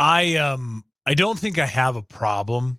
I um I don't think I have a problem.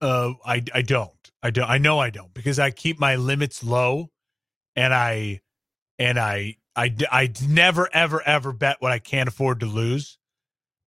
Uh, I I don't. I don't. I know I don't because I keep my limits low, and I and I I I never ever ever bet what I can't afford to lose.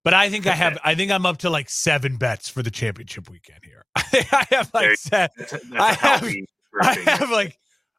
But I think I have. I think I'm up to like seven bets for the championship weekend here. I have like seven. That's a, that's a I have- I have like,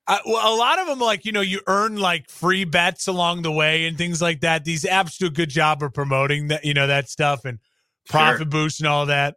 I, well, a lot of them like you know you earn like free bets along the way and things like that. These apps do a good job of promoting that you know that stuff and profit Sure. boost and all that.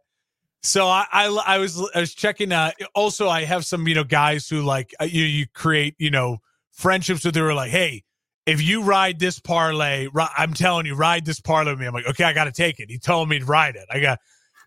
So I, I I was I was checking. Uh, also, I have some you know guys who like uh, you you create you know friendships with who are like, hey, if you ride this parlay, ri- I'm telling you, ride this parlay with me. I'm like, okay, I got to take it. He told me to ride it. I got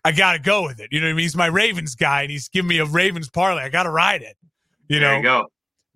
I got to go with it. You know what I mean? He's my Ravens guy, and he's giving me a Ravens parlay. I got to ride it. You there know, you go.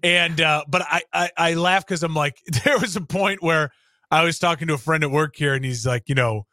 And uh but i i, I laugh because i'm like there was a point where i was talking to a friend at work here and he's like you know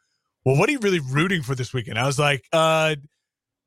well what are you really rooting for this weekend i was like uh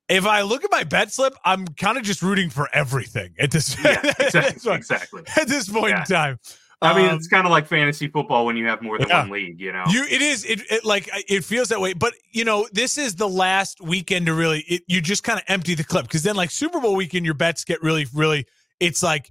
if i look at my bet slip i'm kind of just rooting for everything at this, Yeah, exactly. exactly. at this point Yeah. in time I mean, Um, it's kind of like fantasy football when you have more than Yeah. one league. You know. You it is it, it like it feels that way, but you know this is the last weekend to really it, you just kind of empty the clip because then like Super Bowl weekend your bets get really really it's like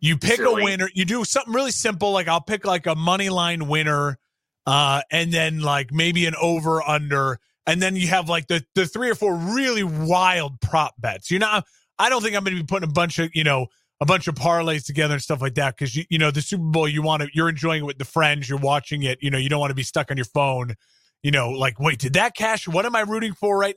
you pick Silly. a winner you do something really simple like I'll pick like a money line winner, uh, and then like maybe an over under, and then you have like the the three or four really wild prop bets. You're not I don't think I'm going to be putting a bunch of you know a bunch of parlays together and stuff like that because you you know the Super Bowl you want to you're enjoying it with the friends you're watching it you know you don't want to be stuck on your phone you know like wait did that cash what am I rooting for right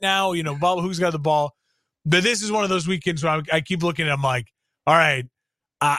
now you know blah, who's got the ball but this is one of those weekends where I, I keep looking at I'm like all right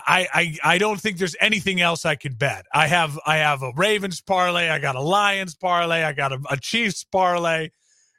I, I I don't think there's anything else I can bet I have I have a Ravens parlay I got a Lions parlay I got a, a Chiefs parlay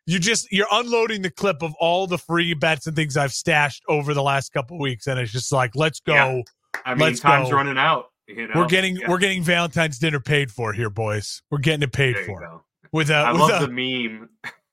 you just you're unloading the clip of all the free bets and things I've stashed over the last couple weeks, and it's just like, let's go. Yeah. I mean, Let's time's go. running out. You know, We're getting Yeah, we're getting Valentine's dinner paid for here, boys. We're getting it paid for go. with a I with love a, the meme.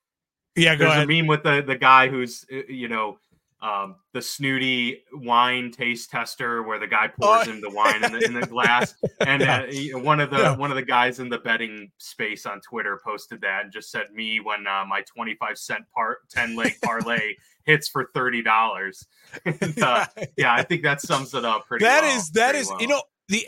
yeah. Go There's ahead. a meme with the the guy who's uh, you know um, the snooty wine taste tester, where the guy pours Oh, him the wine in the, in the glass, and Yeah. uh, one of the Yeah. one of the guys in the betting space on Twitter posted that and just said me when uh, my twenty five cent part ten leg parlay hits for thirty dollars. uh, yeah, I think that sums it up pretty. That well, is that is well. you know the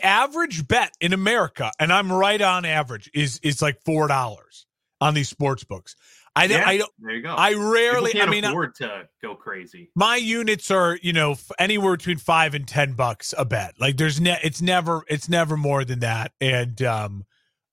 average bet in America, and I'm right on average is is like four dollars on these sports books. I don't Yeah, I don't there you go. I rarely. I can't mean, I- afford to go crazy. my units are you know f- anywhere between five and ten bucks a bet like there's ne- it's never it's never more than that and um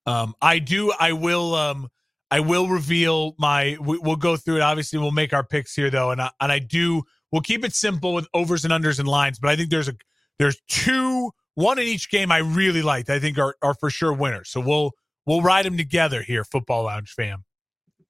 um i do i will um i will reveal my we, we'll go through it obviously we'll make our picks here though and I, and i do we'll keep it simple with overs and unders and lines but i think there's a there's two one in each game i really liked i think are, are for sure winners so we'll we'll ride them together here football lounge fam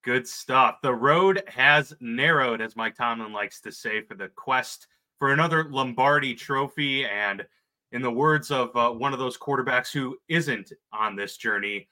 Good stuff. The road has narrowed, as Mike Tomlin likes to say, for the quest for another Lombardi trophy. And in the words of uh, one of those quarterbacks who isn't on this journey,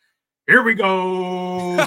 here we go.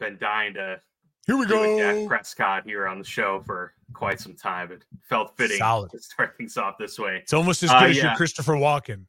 Been dying to here we go. with Dak Prescott here on the show for quite some time. It felt fitting Solid. to start things off this way. it's almost as Uh, good as your yeah. christopher walken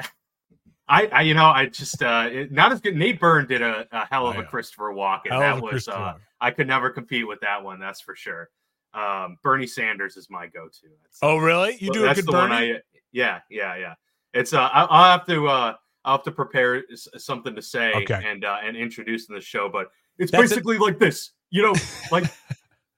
I, I you know, I just uh it- not as good. Nate Byrne did a, a hell of Oh, a. Christopher Walken. Hell that was uh I could never compete with that one, that's for sure. Um Bernie Sanders is my go-to. That's- Oh, really? You do a that's good the Bernie? one I yeah, yeah, yeah. It's uh I, I'll have to uh I'll have to prepare something to say Okay. and uh and introduce in the show, but it's That's it. basically like this. You know, like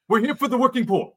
we're here for the working poor.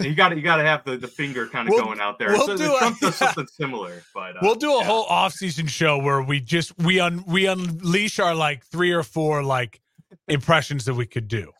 You got to you got to have the, the finger kind of We'll- going out there. we'll so do a- Trump does yeah. something similar, but uh, we'll do a yeah. whole off-season show where we just we un we unleash our like three or four like impressions that we could do.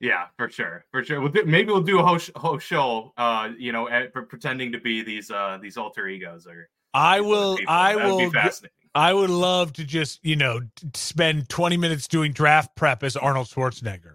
Yeah, for sure, for sure. We'll do, maybe we'll do a whole, sh- whole show, uh, you know, at, pre- pretending to be these uh these alter egos. Or I will. I will Be fascinating. I would love to just, you know, spend 20 minutes doing draft prep as Arnold Schwarzenegger.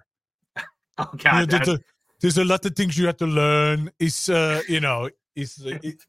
Oh You know, there's, a, there's a lot of things you have to learn. It's uh, you know, it's it,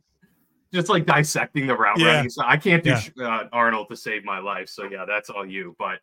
just like dissecting the route Yeah. running. So I can't do Yeah. uh, Arnold to save my life. So yeah, that's all you. But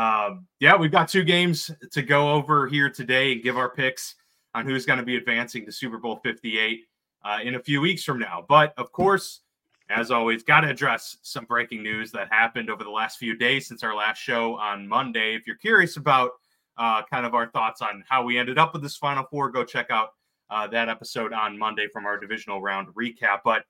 um, yeah, we've got two games to go over here today and give our picks on who's going to be advancing to Super Bowl 58 uh, in a few weeks from now. But of course, as always, got to address some breaking news that happened over the last few days since our last show on Monday. If you're curious about uh, kind of our thoughts on how we ended up with this Final Four, go check out uh, that episode on Monday from our divisional round recap. But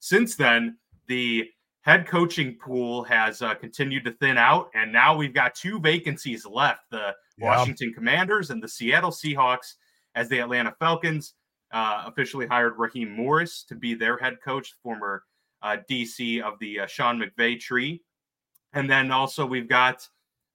since then, the head coaching pool has uh, continued to thin out, and now we've got two vacancies left: the Washington Commanders and the Seattle Seahawks, as the Atlanta Falcons uh, officially hired Raheem Morris to be their head coach, former uh, DC of the uh, Sean McVay tree, and then also we've got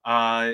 uh,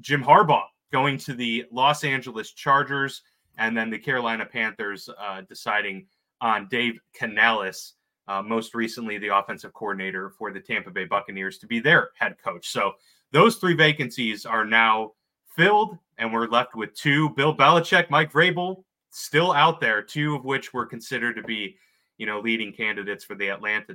Jim Harbaugh going to the Los Angeles Chargers, and then the Carolina Panthers uh, deciding on Dave Canales uh, most recently the offensive coordinator for the Tampa Bay Buccaneers, to be their head coach. So those three vacancies are now filled, and we're left with two Bill Belichick, Mike Vrabel, still out there, two of which were considered to be, you know, leading candidates for the Atlanta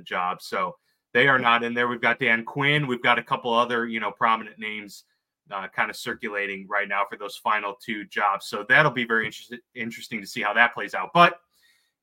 job. So they are not in there. We've got Dan Quinn. We've got a couple other, you know, prominent names uh, kind of circulating right now for those final two jobs. So that'll be very interesting to see how that plays out. But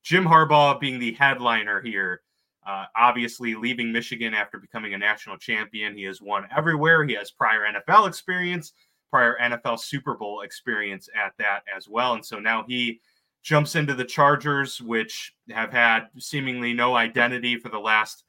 Jim Harbaugh being the headliner here. Uh, obviously, leaving Michigan after becoming a national champion, he has won everywhere. He has prior NFL experience, prior NFL Super Bowl experience at that as well. And so now he jumps into the Chargers, which have had seemingly no identity for the last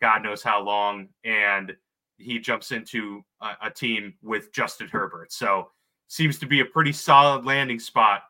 God knows how long. And he jumps into a, a team with Justin Herbert. So seems to be a pretty solid landing spot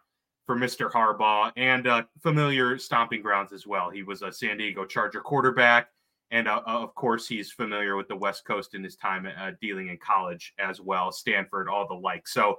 for Mr. Harbaugh and uh, familiar stomping grounds as well. He was a San Diego Charger quarterback. And uh, uh, of course, he's familiar with the West Coast in his time uh, dealing in college as well, Stanford, all the like. So,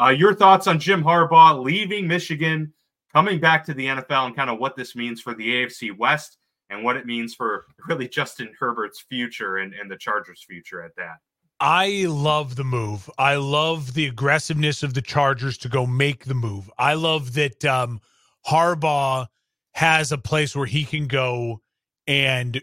uh, your thoughts on Jim Harbaugh leaving Michigan, coming back to the NFL, and kind of what this means for the AFC West and what it means for really Justin Herbert's future and, and the Chargers' future at that. I love the move. I love the aggressiveness of the Chargers to go make the move. I love that um, Harbaugh has a place where he can go and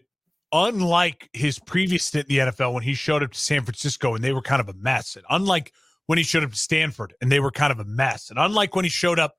unlike his previous stint in the NFL when he showed up to San Francisco and they were kind of a mess, and unlike when he showed up to Stanford and they were kind of a mess, and unlike when he showed up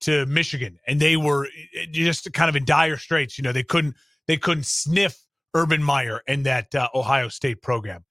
to Michigan and they were eh, just kind of in dire straits, you know, they couldn't they couldn't sniff Urban Meyer and that uh, Ohio State program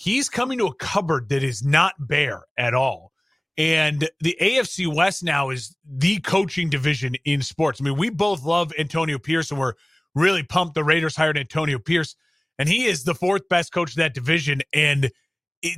he's coming to a cupboard that is not bare at all. And the AFC West now is the coaching division in sports. I mean, we both love Antonio Pierce and we're really pumped the Raiders hired Antonio Pierce. And he is the fourth best coach of that division. And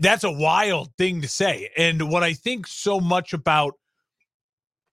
that's a wild thing to say. And what I think so much about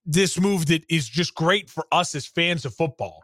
this move that is just great for us as fans of football,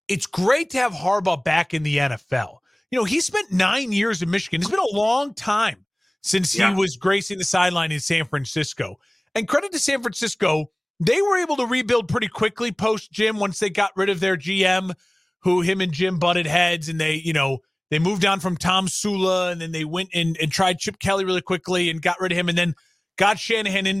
it's great to have Harbaugh back in the NFL you know, he spent nine years in Michigan. It's been a long time since yeah. he was gracing the sideline in San Francisco. And credit to San Francisco, they were able to rebuild pretty quickly post Jim once they got rid of their GM, who him and Jim butted heads, and they, you know, they moved on from Tomsula, and then they went and, and tried Chip Kelly really quickly and got rid of him, and then got Shanahan in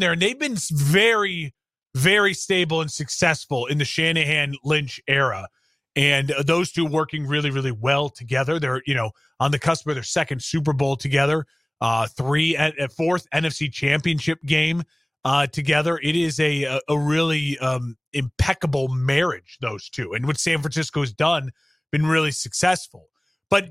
there. And they've been very, very stable and successful in the Shanahan Lynch era and uh, those two working really, really well together. They're you know on the cusp of their second Super Bowl together, uh, three at, at fourth NFC Championship game uh, together. It is a a, really um, impeccable marriage. Those two, and what San Francisco has done, been really successful. But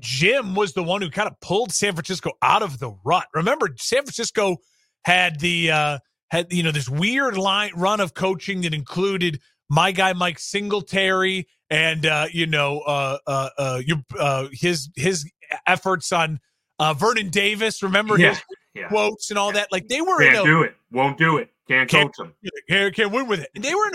Jim was the one who kind of pulled San Francisco out of the rut. Remember, San Francisco had the uh, had you know this weird line run of coaching that included my guy Mike Singletary and uh, you know uh, uh, uh, you, uh, his his efforts on uh, Vernon Davis. Remember yeah, his yeah. quotes and all yeah. that. Like they were can't in a, do it, won't do it, can't, can't coach them, can't, can't win with it. And they were in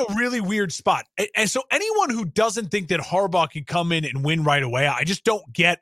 a really weird spot. And, and so anyone who doesn't think that Harbaugh can come in and win right away, I just don't get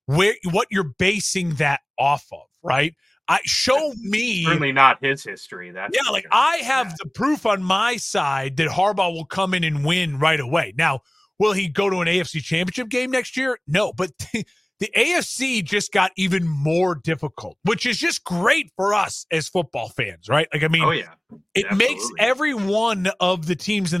where what you're basing that off of, right? I show me certainly not his history. That's yeah, like. I have the proof on my side that Harbaugh will come in and win right away. Now, will he go to an AFC championship game next year? No, but the, the AFC just got even more difficult, which is just great for us as football fans, right? Like I mean, oh yeah. It Absolutely. makes every one of the teams in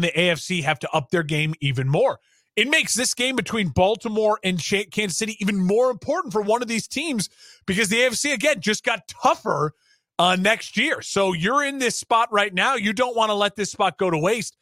the AFC have to up their game even more it makes this game between Baltimore and Kansas City even more important for one of these teams because the AFC again just got tougher uh, next year. So you're in this spot right now. You don't want to let this spot go to waste.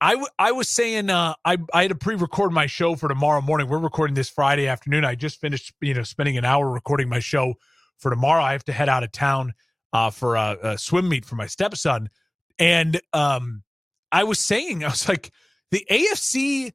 I, w- I was saying uh, I, I had to pre-record my show for tomorrow morning. We're recording this Friday afternoon. I just finished, you know, spending an hour recording my show for tomorrow. I have to head out of town uh, for a, a swim meet for my stepson, and um, I was saying I was like, the AFC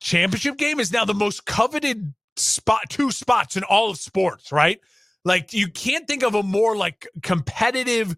championship game is now the most coveted spot, two spots in all of sports, right? Like you can't think of a more like competitive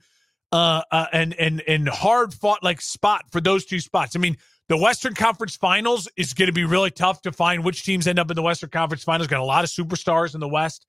uh, uh and and and hard fought like spot for those two spots. I mean, the Western Conference Finals is going to be really tough to find which teams end up in the Western Conference Finals. Got a lot of superstars in the West,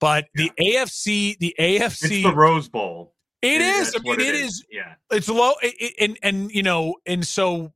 but yeah. the AFC, the AFC, it's the Rose Bowl. It is. I mean, it, it is. is. Yeah, it's low, it, and and you know, and so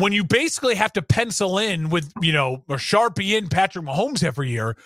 when you basically have to pencil in with you know or sharpie in Patrick Mahomes every year,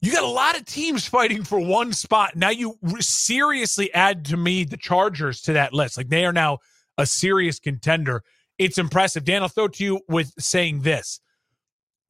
you got a lot of teams fighting for one spot. Now you seriously add to me the Chargers to that list. Like they are now a serious contender. It's impressive. Dan, I'll throw to you with saying this.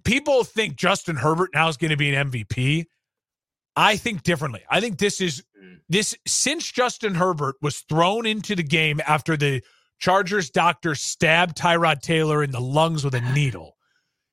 People think Justin Herbert now is going to be an MVP. I think differently. I think this is mm. this since Justin Herbert was thrown into the game after the Chargers doctor stabbed Tyrod Taylor in the lungs with a needle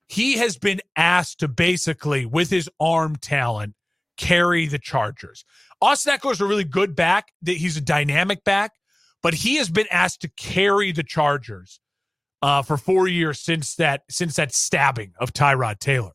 he has been asked to basically, with his arm talent, carry the Chargers. Austin Ekeler is a really good back. He's a dynamic back, but he has been asked to carry the Chargers uh, for four years since that since that stabbing of Tyrod Taylor.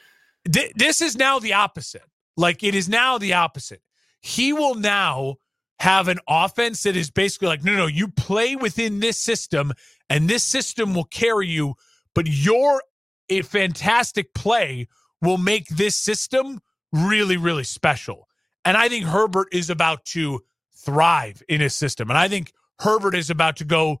Th- this is now the opposite. Like it is now the opposite. He will now have an offense that is basically like, no, no, you play within this system, and this system will carry you. But your a fantastic play will make this system really, really special. And I think Herbert is about to thrive in his system. And I think Herbert is about to go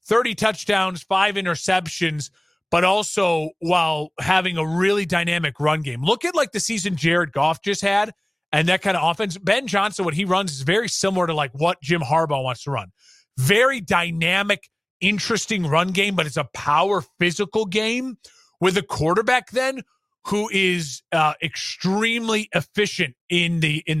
30 touchdowns, five interceptions, but also while having a really dynamic run game. Look at like the season Jared Goff just had and that kind of offense. Ben Johnson, what he runs is very similar to like what Jim Harbaugh wants to run. Very dynamic, interesting run game, but it's a power physical game with a quarterback then who is uh, extremely efficient in the in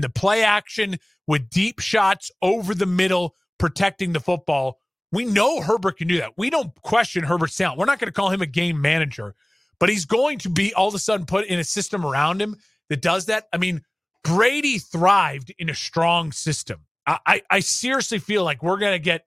the play action with deep shots over the middle, protecting the football. We know Herbert can do that. We don't question Herbert's talent. We're not going to call him a game manager, but he's going to be all of a sudden put in a system around him that does that. I mean, Brady thrived in a strong system. I, I, seriously feel like we're going to get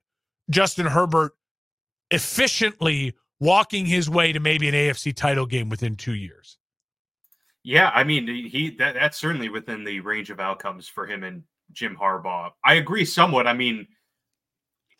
Justin Herbert efficiently walking his way to maybe an AFC title game within two years. Yeah, I mean, he that, that's certainly within the range of outcomes for him and Jim Harbaugh. I agree somewhat. I mean,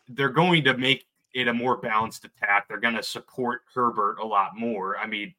they're going to make it a more balanced attack. They're going to support Herbert a lot more. I mean,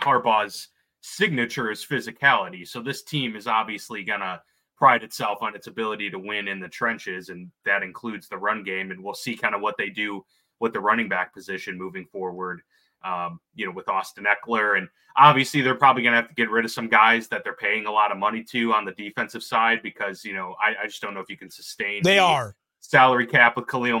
Harbaugh's signature is physicality. So this team is obviously going to pride itself on its ability to win in the trenches, and that includes the run game. And we'll see kind of what they do with the running back position moving forward. Um, you know, with Austin Ekeler, and obviously they're probably going to have to get rid of some guys that they're paying a lot of money to on the defensive side because you know I, I just don't know if you can sustain. They the are salary cap with Khalil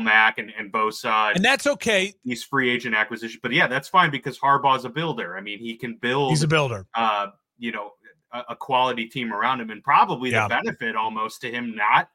Mack and, and Bosa, and, and that's okay. These free agent acquisition, but yeah, that's fine because Harbaugh's a builder. I mean, he can build. He's a builder. Uh, you know, a, a quality team around him, and probably yeah. the benefit almost to him not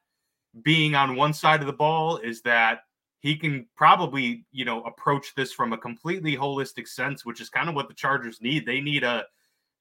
being on one side of the ball is that he can probably you know approach this from a completely holistic sense which is kind of what the chargers need they need a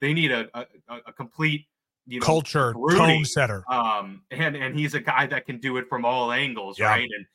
they need a a, a complete you know, culture tone setter um and and he's a guy that can do it from all angles yeah. right and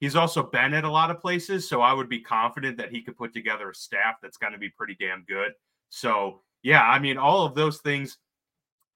he's also been at a lot of places so i would be confident that he could put together a staff that's going to be pretty damn good so yeah i mean all of those things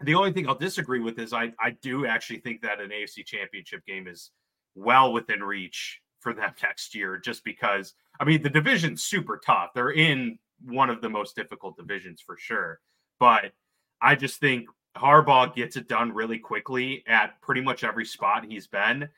the only thing i'll disagree with is i i do actually think that an afc championship game is well within reach for them next year just because I mean the division's super tough. They're in one of the most difficult divisions for sure. But I just think Harbaugh gets it done really quickly at pretty much every spot he's been.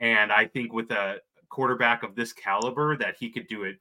And I think with a quarterback of this caliber that he could do it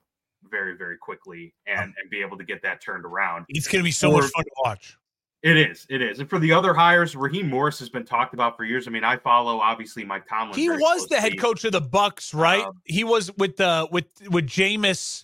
very, very quickly and, and be able to get that turned around. It's going to be so or, much fun to watch. It is. It is. And for the other hires, Raheem Morris has been talked about for years. I mean, I follow obviously Mike Tomlin. He was the head coach of the Bucks, right? Um, he was with the with with Jameis.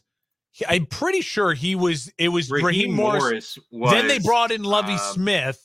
I'm pretty sure he was. It was Raheem, Raheem Morris. Morris was, then they brought in Lovie um, Smith.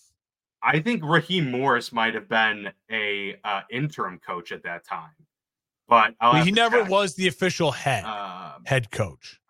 I think Raheem Morris might have been a uh, interim coach at that time, but he never check. was the official head uh, head coach.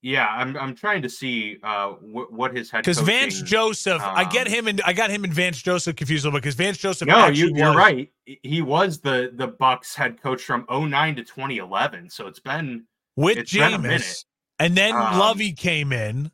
Yeah, I'm I'm trying to see uh, wh- what his head because Vance Joseph, um, I get um, him and I got him and Vance Joseph confused a little because Vance Joseph. No, you, are right. He was the the Bucks head coach from 09 to 2011, so it's been with Jameis, and then um, Lovie came in,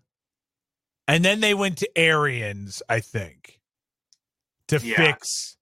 and then they went to Arians, I think, to yeah. fix.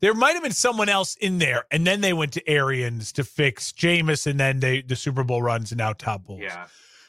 There might have been someone else in there, and then they went to Arians to fix Jameis, and then they the Super Bowl runs and now Todd Bowles. Yeah.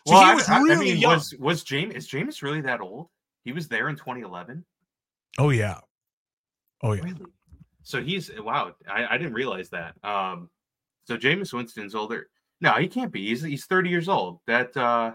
So well, he was I, really I mean, young. Was was James is Jameis really that old? He was there in 2011. Oh yeah. Oh yeah. Really? So he's wow. I, I didn't realize that. Um, so Jameis Winston's older. No, he can't be. He's he's 30 years old. That uh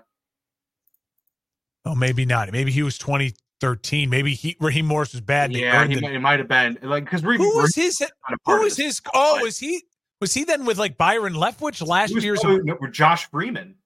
Oh, maybe not. Maybe he was 2013. Maybe he Raheem Morris was bad. Yeah, he, it might have been like because who was his? Who was his? Oh, was he? Was he then with like Byron Leftwich last year's? With Josh Freeman.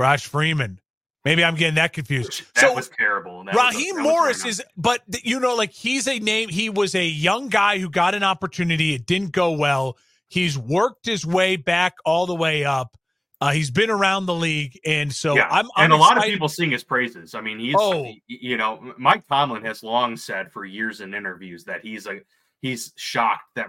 Josh Freeman. Maybe I'm getting that confused. That so, was terrible. That Raheem was, Morris is, but you know, like he's a name. He was a young guy who got an opportunity. It didn't go well. He's worked his way back all the way up. Uh, he's been around the league, and so yeah. I'm, I'm and a lot of people sing his praises. I mean, he's oh. you know, Mike Tomlin has long said for years in interviews that he's a he's shocked that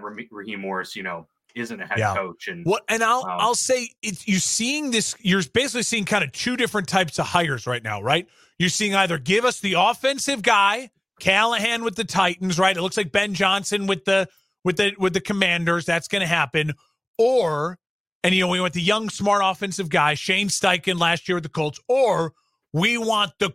Raheem Morris, you know, isn't a head yeah. coach. And what? And I'll um, I'll say it's you're seeing this. You're basically seeing kind of two different types of hires right now, right? You're seeing either give us the offensive guy, Callahan with the Titans, right? It looks like Ben Johnson with the with the with the Commanders. That's going to happen, or and, you know, we want the young, smart offensive guy, Shane Steichen last year with the Colts, or we want the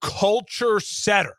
culture setter.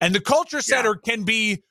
And the culture setter yeah. can be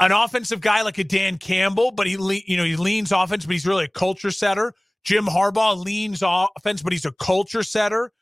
an offensive guy like a Dan Campbell, but he, le- you know, he leans offense, but he's really a culture setter. Jim Harbaugh leans offense, but he's a culture setter.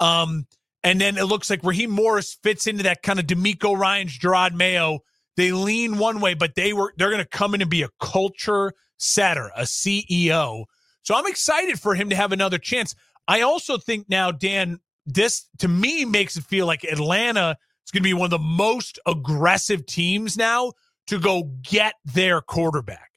Um, and then it looks like Raheem Morris fits into that kind of DeMeco Ryans, Jerod Mayo. They lean one way, but they were they're going to come in and be a culture setter, a CEO. So I'm excited for him to have another chance. I also think now, Dan, this to me makes it feel like Atlanta is going to be one of the most aggressive teams now to go get their quarterback.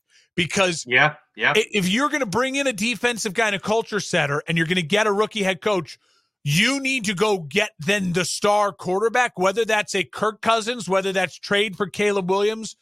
Because yeah, yeah. If you're going to bring in a defensive guy and a culture setter, and you're going to get a rookie head coach, you need to go get then the star quarterback, whether that's a Kirk Cousins, whether that's trade for Caleb Williams,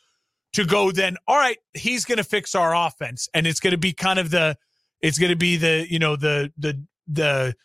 to go then. All right, he's going to fix our offense, and it's going to be kind of the it's going to be the you know the the the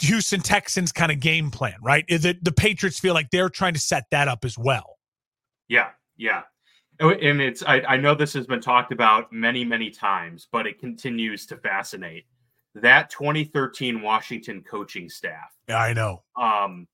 Houston Texans kind of game plan, right? The the Patriots feel like they're trying to set that up as well. Yeah, yeah. Oh, and it's I, I know this has been talked about many, many times, but it continues to fascinate. That 2013 Washington coaching staff. Yeah, I know. Um,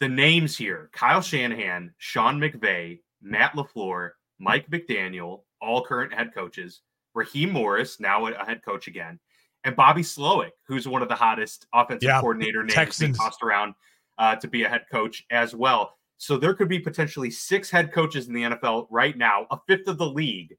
the names here: Kyle Shanahan, Sean McVay, Matt LaFleur, Mike McDaniel, all current head coaches. Raheem Morris, now a head coach again, and Bobby Slowik, who's one of the hottest offensive yeah, coordinator names being tossed around uh, to be a head coach as well. So there could be potentially six head coaches in the NFL right now, a fifth of the league,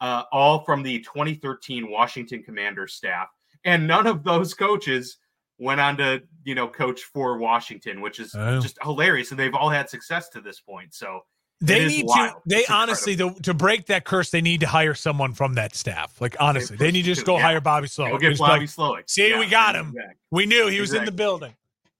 uh, all from the 2013 Washington Commanders staff, and none of those coaches went on to you know coach for Washington, which is oh. just hilarious, and they've all had success to this point. So they need wild. to. They it's honestly, the, to break that curse, they need to hire someone from that staff. Like honestly, they, they need to just go yeah. hire Bobby Slowik. Go get Bobby like, Slowik. See, yeah, we got him. Exactly. We knew he was exactly. in the building.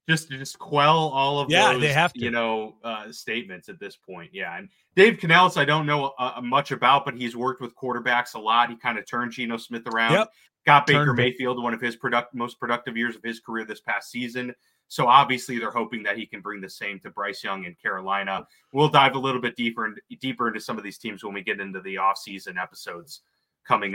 Just to just quell all of yeah, those, they have to. you know, uh, statements at this point. Yeah, and Dave Canales, I don't know uh, much about, but he's worked with quarterbacks a lot. He kind of turned Geno Smith around. Yep. Got Baker turned Mayfield one of his product most productive years of his career this past season. So obviously they're hoping that he can bring the same to Bryce Young in Carolina. We'll dive a little bit deeper and deeper into some of these teams when we get into the offseason episodes coming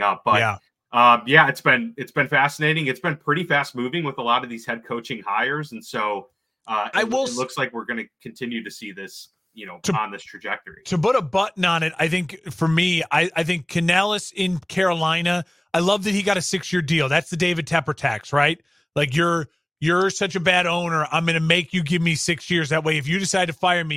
up. But yeah. Um, yeah, it's been it's been fascinating. It's been pretty fast moving with a lot of these head coaching hires, and so uh, I will. It looks like we're going to continue to see this, you know, to, on this trajectory. To put a button on it, I think for me, I, I think Canales in Carolina. I love that he got a six year deal. That's the David Tepper tax, right? Like you're you're such a bad owner. I'm going to make you give me six years. That way, if you decide to fire me,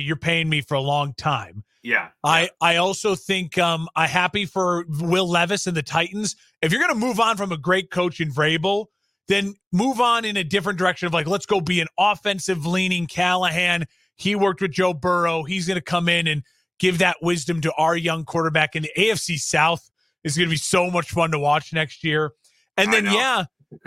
you're paying me for a long time. Yeah. I, I also think um, I'm happy for Will Levis and the Titans. If you're going to move on from a great coach in Vrabel, then move on in a different direction of like, let's go be an offensive leaning Callahan. He worked with Joe Burrow. He's going to come in and give that wisdom to our young quarterback. And the AFC South is going to be so much fun to watch next year. And then, yeah,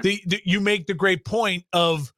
the, the, you make the great point of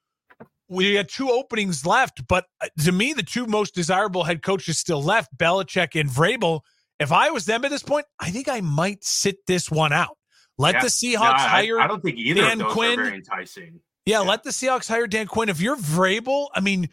we had two openings left, but uh, to me, the two most desirable head coaches still left, Belichick and Vrabel. If I was them at this point, I think I might sit this one out. Let yeah. the Seahawks no, I, hire. I don't think either Dan of those Quinn. are very enticing. Yeah, yeah, let the Seahawks hire Dan Quinn. If you're Vrabel, I mean,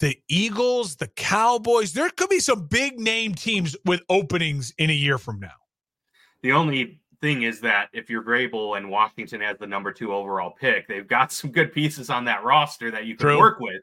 the Eagles, the Cowboys, there could be some big name teams with openings in a year from now. The only thing is that if you're Vrabel and Washington has the number two overall pick, they've got some good pieces on that roster that you can True. work with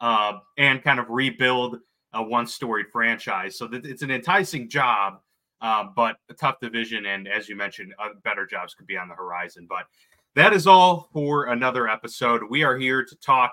uh, and kind of rebuild a one storied franchise. So that it's an enticing job, uh, but a tough division. And as you mentioned, uh, better jobs could be on the horizon. But that is all for another episode. We are here to talk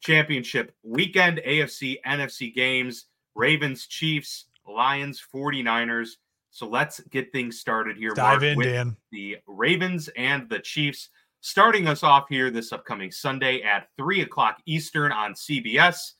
championship weekend, AFC, NFC games, Ravens, Chiefs, Lions, 49ers. So let's get things started here. Dive Mark, in, Dan. The Ravens and the Chiefs starting us off here this upcoming Sunday at 3 o'clock Eastern on CBS.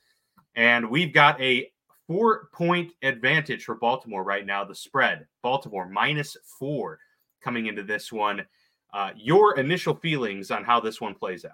And we've got a four point advantage for Baltimore right now. The spread, Baltimore minus four coming into this one. Uh, your initial feelings on how this one plays out?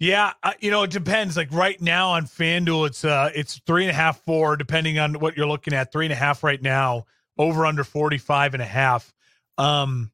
Yeah, uh, you know, it depends. Like right now on FanDuel, it's uh it's three and a half, four, depending on what you're looking at. Three and a half right now, over under 45 and a half. Um,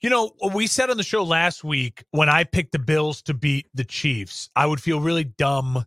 you know, we said on the show last week when I picked the Bills to beat the Chiefs, I would feel really dumb,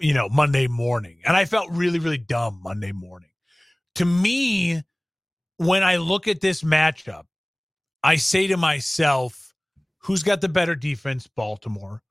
you know, Monday morning. And I felt really, really dumb Monday morning. To me, when I look at this matchup, I say to myself, who's got the better defense? Baltimore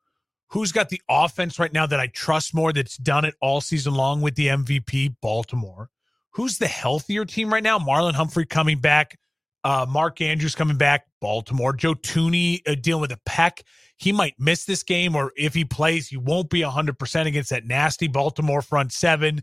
who's got the offense right now that I trust more that's done it all season long with the MVP, Baltimore. Who's the healthier team right now? Marlon Humphrey coming back, uh, Mark Andrews coming back, Baltimore. Joe Thuney uh, dealing with a peck. He might miss this game, or if he plays, he won't be 100% against that nasty Baltimore front seven.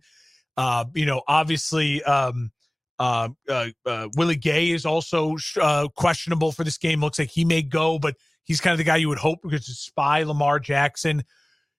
Uh, you know, obviously, um, uh, uh, uh Willie Gay is also uh, questionable for this game. Looks like he may go, but He's kind of the guy you would hope because it's spy Lamar Jackson.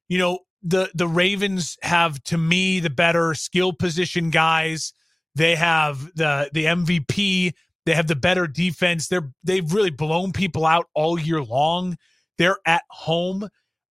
You know, the the Ravens have to me the better skill position guys. They have the the MVP. They have the better defense. They're they've really blown people out all year long. They're at home,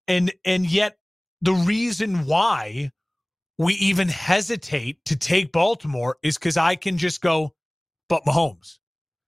and and yet the reason why we even hesitate to take Baltimore is because I can just go, but Mahomes,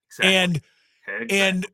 exactly. and exactly. and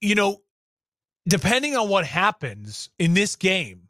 you know, depending on what happens in this game,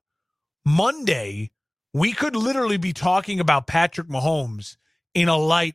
Monday, we could literally be talking about Patrick Mahomes in a light.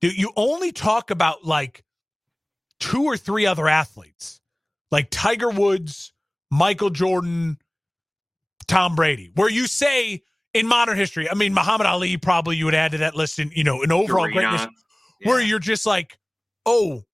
You only talk about like two or three other athletes, like Tiger Woods, Michael Jordan, Tom Brady, where you say in modern history, I mean, Muhammad Ali, probably you would add to that list in, you know, an overall Serena. greatness, yeah. where you're just like, oh,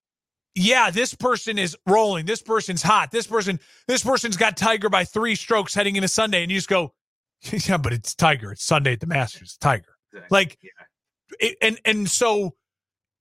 yeah, this person is rolling. This person's hot. This person, this person's got Tiger by three strokes heading into Sunday, and you just go, yeah, but it's Tiger. It's Sunday at the Masters. Tiger. Exactly. Like, yeah. It, and and so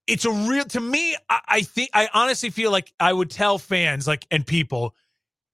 it's a real to me. I, I think I honestly feel like I would tell fans like and people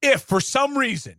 if for some reason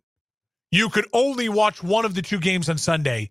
you could only watch one of the two games on Sunday,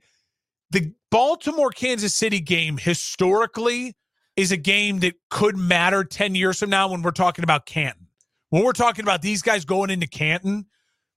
the Baltimore Kansas City game historically is a game that could matter 10 years from now when we're talking about Canton. When we're talking about these guys going into Canton,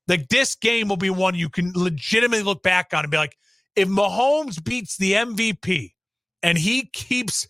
like this game will be one you can legitimately look back on and be like, if Mahomes beats the MVP and he keeps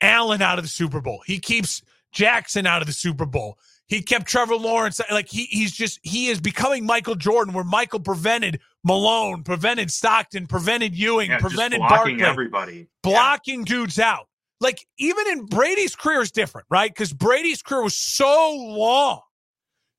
Allen out of the Super Bowl, he keeps Jackson out of the Super Bowl, he kept Trevor Lawrence like he he's just he is becoming Michael Jordan, where Michael prevented Malone, prevented Stockton, prevented Ewing, yeah, prevented blocking Barkley, everybody, blocking yeah. dudes out like even in Brady's career is different, right? Because Brady's career was so long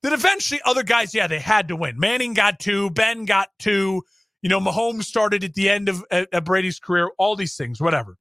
that eventually other guys, yeah, they had to win. Manning got two, Ben got two. You know, Mahomes started at the end of at, Brady's career. All these things, whatever.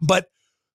But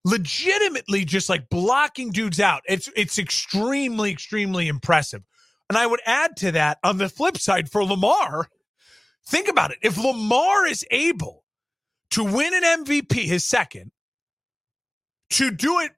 legitimately, just like blocking dudes out, it's it's extremely, extremely impressive. And I would add to that on the flip side for Lamar. Think about it. If Lamar is able to win an MVP, his second, to do it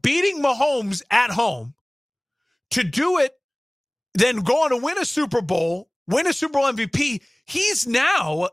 beating Mahomes at home, to do it, then go on to win a Super Bowl, win a Super Bowl MVP. He's now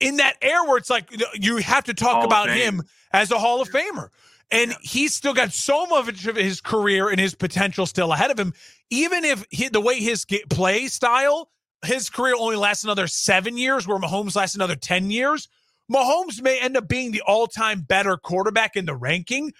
in that air where it's like you have to talk Hall about him as a Hall of Famer. And yeah. he's still got so much of his career and his potential still ahead of him. Even if he, the way his play style, his career only lasts another seven years, where Mahomes lasts another 10 years, Mahomes may end up being the all time better quarterback in the ranking.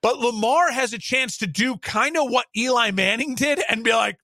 But Lamar has a chance to do kind of what Eli Manning did and be like,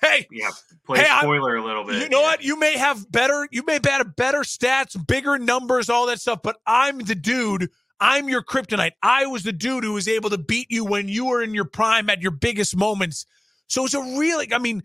hey, yeah, play hey, spoiler I'm, a little bit. You know yeah. what? You may have better, you may have better stats, bigger numbers, all that stuff, but I'm the dude. I'm your kryptonite. I was the dude who was able to beat you when you were in your prime at your biggest moments. So it's a really, I mean,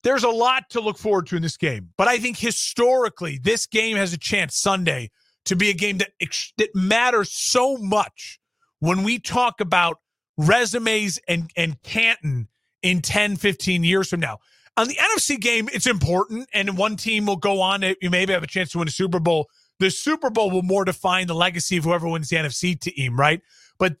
there's a lot to look forward to in this game. But I think historically, this game has a chance Sunday to be a game that, that matters so much when we talk about resumes and, and Canton in 10, 15 years from now. On the NFC game, it's important, and one team will go on you maybe have a chance to win a Super Bowl. The Super Bowl will more define the legacy of whoever wins the NFC team, right? But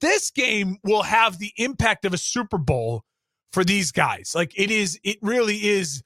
this game will have the impact of a Super Bowl for these guys. Like it is, it really is,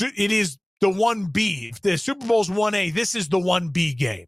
it is the 1B. If the Super Bowl's 1A, this is the 1B game.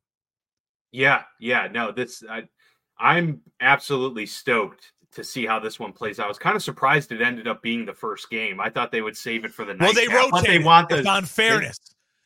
Yeah, yeah, no, this I I'm absolutely stoked to see how this one plays out. I was kind of surprised it ended up being the first game. I thought they would save it for the night. Well, they rotate. They want the on fairness.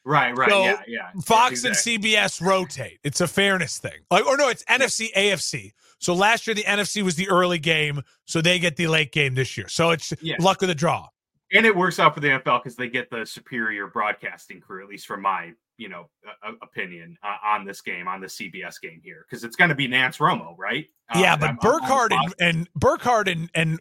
right, right, so yeah, yeah. Fox exactly. and CBS rotate. It's a fairness thing. Like, or no, it's NFC. AFC. So last year the NFC was the early game, so they get the late game this year. So it's yeah. luck of the draw. And it works out for the NFL because they get the superior broadcasting crew, at least from my you know uh, opinion uh, on this game on the CBS game here because it's going to be Nantz Romo, right? Yeah, uh, but Burkhardt and, and Burkhardt and, and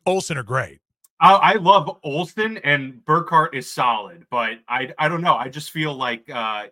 Olsen are great. I, I, love Olsen and Burkhardt is solid, but I I don't know. I just feel like uh,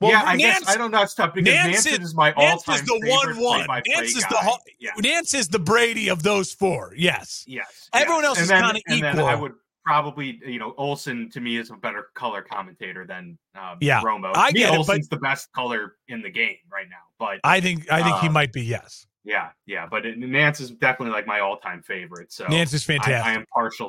well, yeah, I guess I don't know. It's tough because Nance, Nantz is my all-time is the one-one. Nantz is the yeah. Nantz is the Brady of those four. Yes, yes. Everyone yes. else and is kind of equal. I would probably you know Olsen to me is a better color commentator than um, yeah Romo. I get Olsen's the best color in the game right now. But I think I think um, he might be yes. Yeah, yeah, but it, Nantz is definitely like my all-time favorite. So Nantz is fantastic. I, I am partial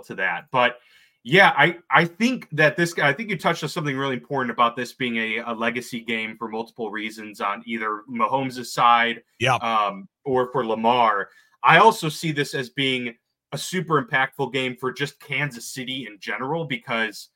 to that, but yeah, I I think that this guy. I think you touched on something really important about this being a, a legacy game for multiple reasons on either Mahomes' side, yeah, um, or for Lamar. I also see this as being a super impactful game for just Kansas City in general because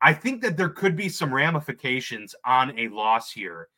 I think that there could be some ramifications on a loss here,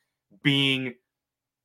being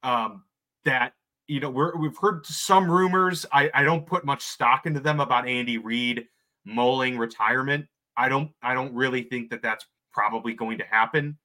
um, that you know we're, we've heard some rumors. I, I don't put much stock into them about Andy Reid mulling retirement. I don't I don't really think that that's probably going to happen.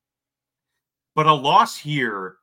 But a loss here,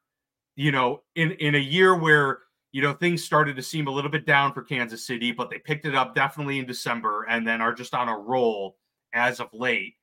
you know, in in a year where you know, things started to seem a little bit down for Kansas City, but they picked it up definitely in December and then are just on a roll as of late.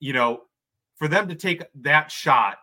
You know, for them to take that shot,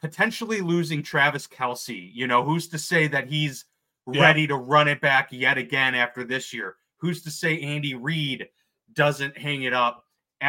potentially losing Travis Kelce, you know, who's to say that he's yeah. ready to run it back yet again after this year? Who's to say Andy Reid doesn't hang it up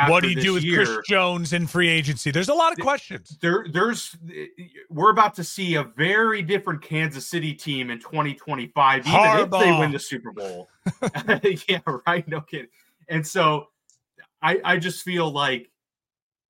what do you do with year, Chris Jones in free agency? There's a lot of questions. There, there's we're about to see a very different Kansas City team in 2025, even Harbaugh. if they win the Super Bowl. yeah, right. No kidding. And so I, I just feel like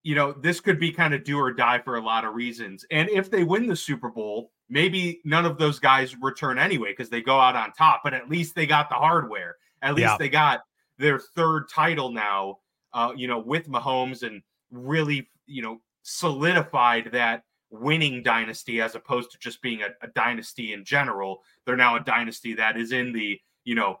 you know this could be kind of do or die for a lot of reasons. And if they win the Super Bowl, maybe none of those guys return anyway because they go out on top. But at least they got the hardware. At least yeah. they got their third title now uh, you know, with Mahomes and really, you know, solidified that winning dynasty as opposed to just being a, a dynasty in general. They're now a dynasty that is in the, you know,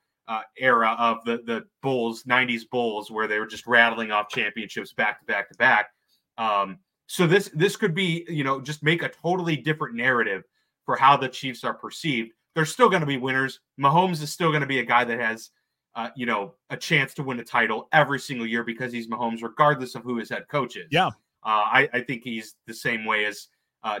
uh, era of the the Bulls, 90s Bulls, where they were just rattling off championships back to back to back. Um, so this this could be, you know, just make a totally different narrative for how the Chiefs are perceived. They're still going to be winners. Mahomes is still going to be a guy that has uh, you know, a chance to win a title every single year because he's Mahomes, regardless of who his head coach is. Yeah. Uh, I, I, think he's the same way as uh,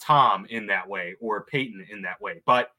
Tom in that way or Peyton in that way. But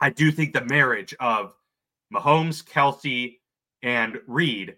I do think the marriage of Mahomes, Kelce, and Reid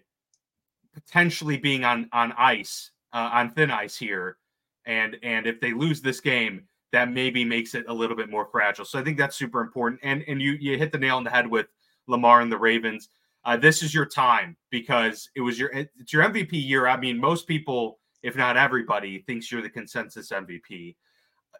potentially being on on ice, uh, on thin ice here, and and if they lose this game, that maybe makes it a little bit more fragile. So I think that's super important. And and you you hit the nail on the head with Lamar and the Ravens. Uh, this is your time because it was your it's your MVP year. I mean, most people, if not everybody, thinks you're the consensus MVP.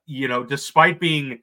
you know, despite being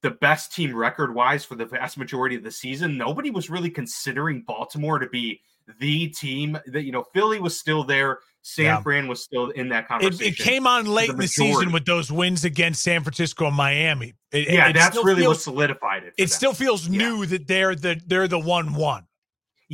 the best team record wise for the vast majority of the season, nobody was really considering Baltimore to be the team that, you know, Philly was still there. San yeah. Fran was still in that conversation. It, it came on late the in the season with those wins against San Francisco and Miami. It, yeah, it that's really feels, what solidified it. It them. still feels yeah. new that they're the they're the one one.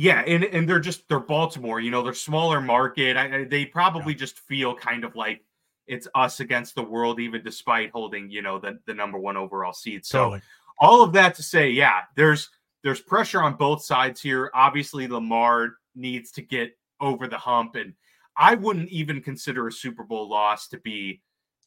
Yeah, and and they're just they're Baltimore. You know, they're smaller market. I, they probably yeah. just feel kind of like it's us against the world, even despite holding you know the the number one overall seed. So totally. all of that to say, yeah, there's there's pressure on both sides here. Obviously, Lamar needs to get over the hump, and I wouldn't even consider a Super Bowl loss to be,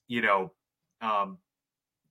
you know, um,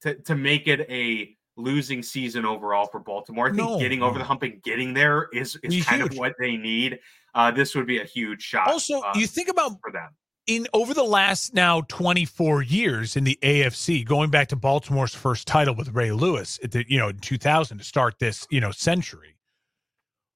to to make it a losing season overall for Baltimore. I think no, getting over the hump and getting there is is kind huge. of what they need. Uh, this would be a huge shot. Also, uh, you think about for them in over the last now 24 years in the AFC, going back to Baltimore's first title with Ray Lewis, at the, you know, in 2000 to start this, you know, century.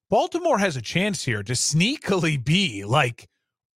Baltimore has a chance here to sneakily be like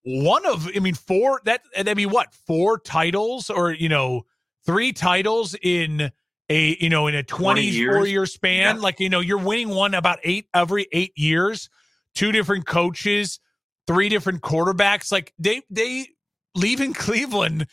one of, I mean, four that, I mean, what, four titles or, you know, three titles in a, you know, in a 24 year span. Yeah. Like, you know, you're winning one about eight every eight years, two different coaches, three different quarterbacks. Like, they, they, leaving Cleveland,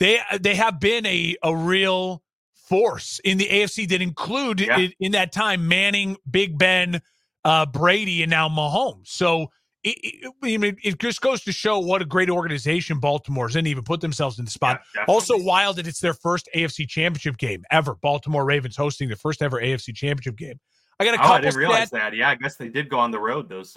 they they have been a a real force in the AFC that include yeah. in, in, that time Manning, Big Ben, uh, Brady, and now Mahomes. So it, it, I mean, it just goes to show what a great organization Baltimore's in, even put themselves in the spot. Yeah, also, wild that it's their first AFC championship game ever. Baltimore Ravens hosting the first ever AFC championship game. I got a couple. Oh, I didn't realize that. Yeah, I guess they did go on the road. Those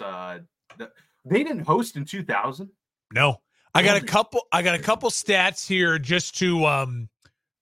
uh, the, they didn't host in 2000. No, I got a couple. I got a couple stats here just to. Um,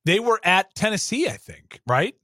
they were at Tennessee, I think, right?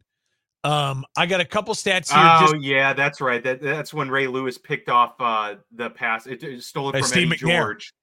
Um, I got a couple stats here. Oh just, yeah, that's right. That that's when Ray Lewis picked off uh, the pass. It, it stole it from Steve Eddie McNair. George.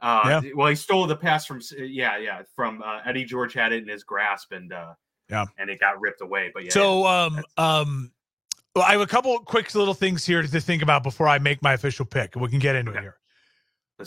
Uh, yeah. Well, he stole the pass from yeah, yeah, from uh, Eddie George had it in his grasp and uh, yeah, and it got ripped away. But yeah. So um um, well, I have a couple quick little things here to think about before I make my official pick, we can get into okay. it here.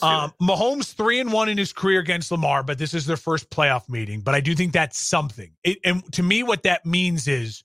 Um, Mahomes three and one in his career against Lamar, but this is their first playoff meeting. But I do think that's something. It, and to me, what that means is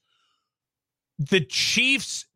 the Chiefs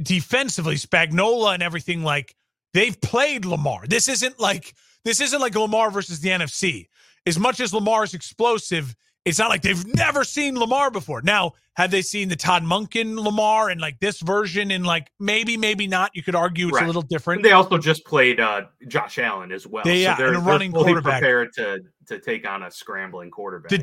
defensively, Spagnuolo and everything like they've played Lamar. This isn't like this isn't like Lamar versus the NFC. As much as Lamar is explosive, it's not like they've never seen Lamar before. Now, have they seen the Todd Monken Lamar and like this version? And like maybe, maybe not. You could argue it's right. a little different. They also just played uh, Josh Allen as well. They, yeah, so they're, and a running they're quarterback. prepared to to take on a scrambling quarterback. The yeah.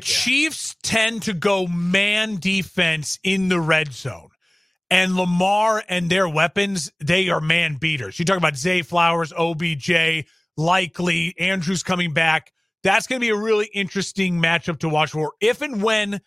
Chiefs tend to go man defense in the red zone. And Lamar and their weapons, they are man beaters. You talk about Zay Flowers, OBJ, likely Andrews coming back that's going to be a really interesting matchup to watch for. If and when,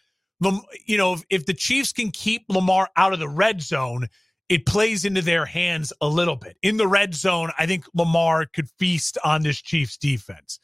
you know, if, if the Chiefs can keep Lamar out of the red zone, it plays into their hands a little bit. In the red zone, I think Lamar could feast on this Chiefs defense.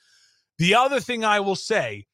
The other thing I will say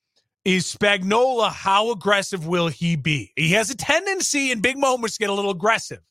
is Spagnuolo how aggressive will he be? He has a tendency in big moments to get a little aggressive.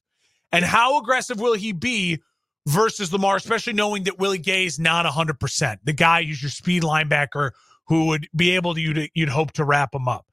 And how aggressive will he be versus Lamar, especially knowing that Willie Gay is not 100%. The guy who's your speed linebacker who would be able to, you'd, you'd hope to wrap him up.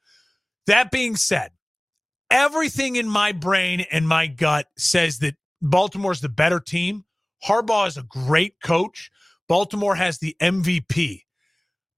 That being said, everything in my brain and my gut says that Baltimore's the better team. Harbaugh is a great coach. Baltimore has the MVP.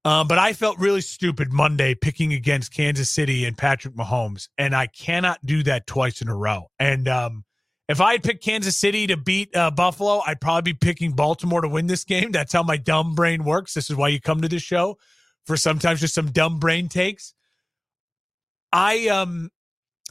Uh, but I felt really stupid Monday picking against Kansas City and Patrick Mahomes, and I cannot do that twice in a row. And um, if I had picked Kansas City to beat uh, Buffalo, I'd probably be picking Baltimore to win this game. That's how my dumb brain works. This is why you come to this show for sometimes just some dumb brain takes. I um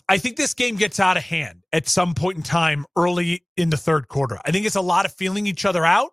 I think this game gets out of hand at some point in time early in the third quarter. I think it's a lot of feeling each other out.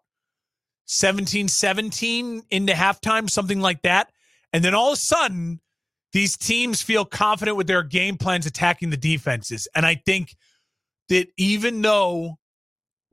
17-17 into halftime, something like that. And then all of a sudden, these teams feel confident with their game plans attacking the defenses. And I think – that even though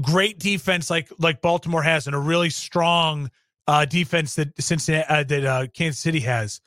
great defense like like Baltimore has and a really strong uh, defense that Cincinnati uh, that uh, Kansas City has,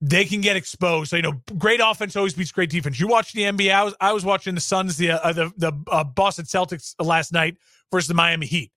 they can get exposed. So you know, great offense always beats great defense. You watch the NBA. I was I was watching the Suns, the uh, the the uh, Boston Celtics last night versus the Miami Heat.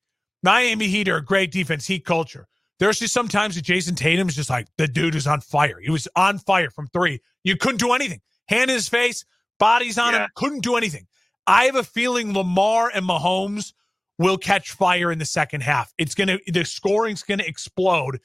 Miami Heat are a great defense, Heat culture. There's just sometimes that Jayson Tatum's just like the dude is on fire. He was on fire from three. You couldn't do anything. Hand in his face, bodies on yeah. him, couldn't do anything. I have a feeling Lamar and Mahomes will catch fire in the second half. It's gonna the scoring's gonna explode.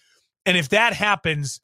And if that happens,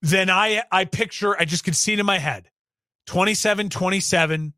then I I picture I just can see it in my head. 27-27,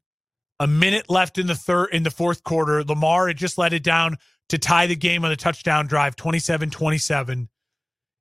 a minute left in the third in the fourth quarter. Lamar had just let it down to tie the game on the touchdown drive, 27-27.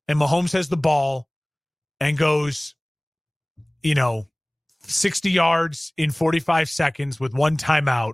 And Mahomes has the ball and goes, you know, 60 yards in 45 seconds with one timeout.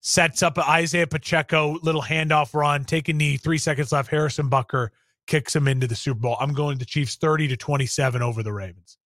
Sets up Isaiah Pacheco, little handoff run, take a knee, three seconds left. Harrison Butker kicks him into the Super Bowl. I'm going the Chiefs 30 to 27 over the Ravens.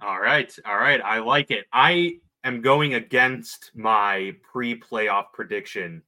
All right. All right. I like it. I am going against my pre-playoff prediction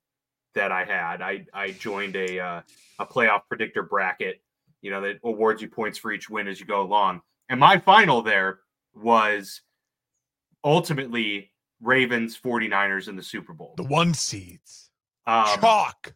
that I had. I I joined a uh, a playoff predictor bracket, you know, that awards you points for each win as you go along. And my final there was ultimately Ravens 49ers in the Super Bowl. The one seeds. Um, Chalk.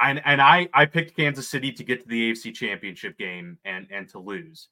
And, and I, I picked Kansas City to get to the AFC championship game and, and to lose.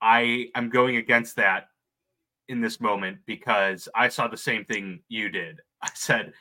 I am going against that in this moment because I saw the same thing you did. I said,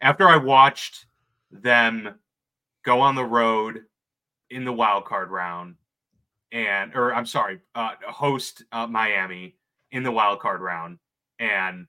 after I watched them go on the road in the wild card round and or I'm sorry, uh, host uh, Miami in the wild card round and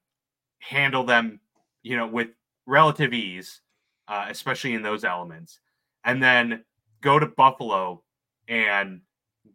handle them, you know, with relative ease, uh, especially in those elements, and then go to Buffalo and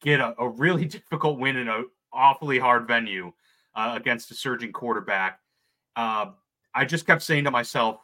get a, a really difficult win in an awfully hard venue uh, against a surging quarterback. Uh, I just kept saying to myself,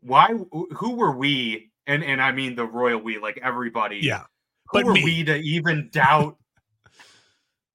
why? Who were we? And and I mean the royal we, like everybody. Yeah. Who but were me. we to even doubt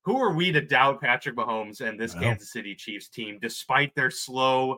who are we to doubt Patrick Mahomes and this Kansas City Chiefs team, despite their slow,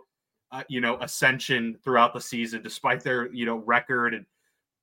uh, you know, ascension throughout the season, despite their you know record, and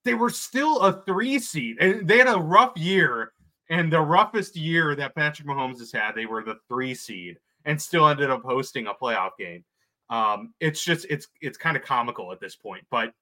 they were still a three seed, and they had a rough year, and the roughest year that Patrick Mahomes has had, they were the three seed, and still ended up hosting a playoff game. Um, it's just it's it's kind of comical at this point, but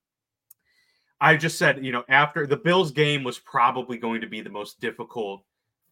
I just said, you know, after the Bills game was probably going to be the most difficult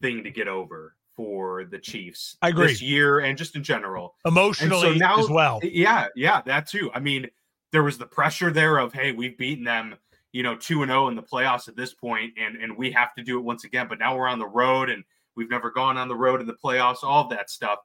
thing to get over for the Chiefs I agree. this year and just in general. Emotionally so now, as well. Yeah, yeah, that too. I mean, there was the pressure there of, hey, we've beaten them, you know, 2 and 0 in the playoffs at this point and and we have to do it once again, but now we're on the road and we've never gone on the road in the playoffs, all of that stuff.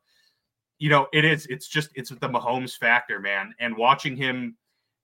You know, it is it's just it's the Mahomes factor, man, and watching him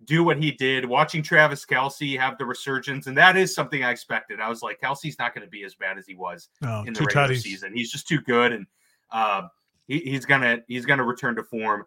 do what he did, watching Travis Kelce have the resurgence, and that is something I expected. I was like, Kelce's not going to be as bad as he was in the regular season. He's just too good, and uh, he, he's gonna he's gonna return to form.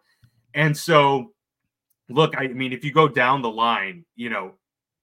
And so, look, I mean, if you go down the line, you know,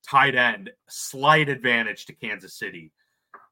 tight end, slight advantage to Kansas City,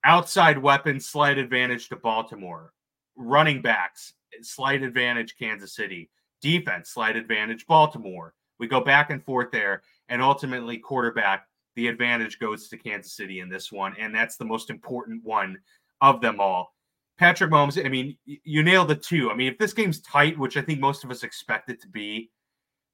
outside weapon, slight advantage to Baltimore, running backs, slight advantage Kansas City, defense, slight advantage Baltimore we go back and forth there, and ultimately, quarterback, the advantage goes to Kansas City in this one, and that's the most important one of them all. Patrick Mahomes, I mean, you nailed the two. I mean, if this game's tight, which I think most of us expect it to be,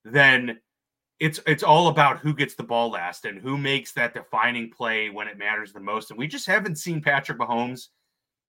then it's it's all about who gets the ball last and who makes that defining play when it matters the most. And we just haven't seen Patrick Mahomes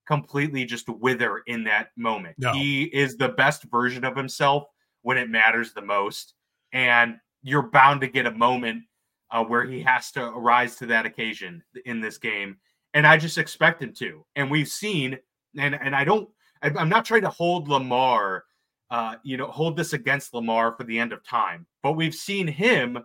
completely just wither in that moment. No. He is the best version of himself when it matters the most and you're bound to get a moment uh, where he has to rise to that occasion in this game. And I just expect him to. And we've seen, and and I don't, I'm not trying to hold Lamar, uh, you know, hold this against Lamar for the end of time, but we've seen him,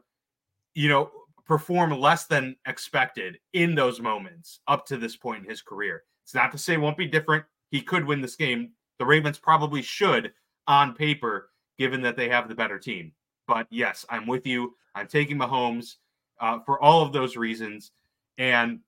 you know, perform less than expected in those moments up to this point in his career. It's not to say it won't be different. He could win this game. The Ravens probably should on paper, given that they have the better team. But yes, I'm with you. I'm taking Mahomes uh, for all of those reasons. And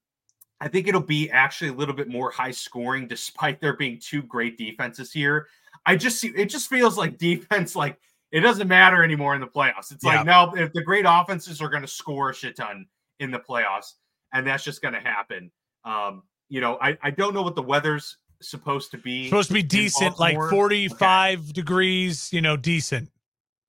I think it'll be actually a little bit more high scoring, despite there being two great defenses here. I just see it just feels like defense, like it doesn't matter anymore in the playoffs. It's yeah. like now if the great offenses are going to score a shit ton in the playoffs, and that's just going to happen. Um, you know, I, I don't know what the weather's supposed to be. Supposed to be decent, like 45 okay. degrees, you know, decent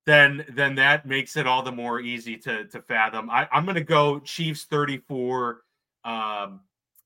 then then that makes it all the more easy to to fathom. I, I'm going to go Chiefs 34, um,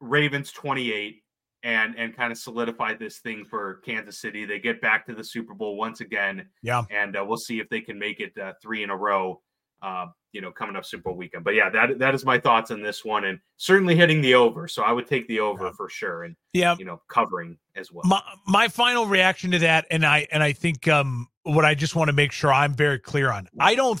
Ravens 28. and and kind of solidify this thing for Kansas City. They get back to the Super Bowl once again. Yeah, and uh, we'll see if they can make it uh, three in a row. Uh, you know, coming up Super Bowl weekend. But yeah, that that is my thoughts on this one, and certainly hitting the over. So I would take the over yeah. for sure, and yeah, you know, covering as well. My my final reaction to that, and I and I think um what I just want to make sure I'm very clear on. I don't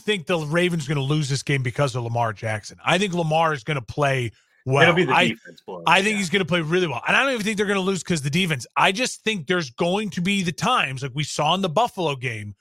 think the Ravens are going to lose this game because of Lamar Jackson. I think Lamar is going to play well. It'll be the I, defense. I think yeah. he's going to play really well, and I don't even think they're going to lose because the defense. I just think there's going to be the times like we saw in the Buffalo game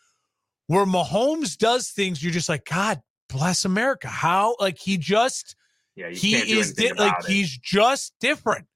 where Mahomes does things. You're just like, God bless America. How like he just yeah, he is di- like it. he's just different.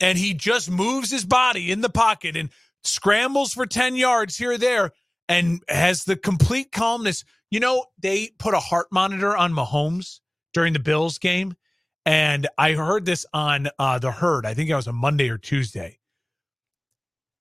And he just moves his body in the pocket and scrambles for 10 yards here or there and has the complete calmness. You know, they put a heart monitor on Mahomes during the Bills game. And I heard this on uh, the herd. I think it was a Monday or Tuesday.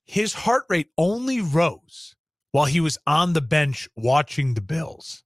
His heart rate only rose while he was on the bench watching the Bills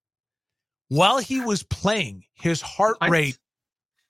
while he was playing, his heart rate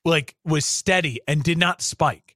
like was steady and did not spike.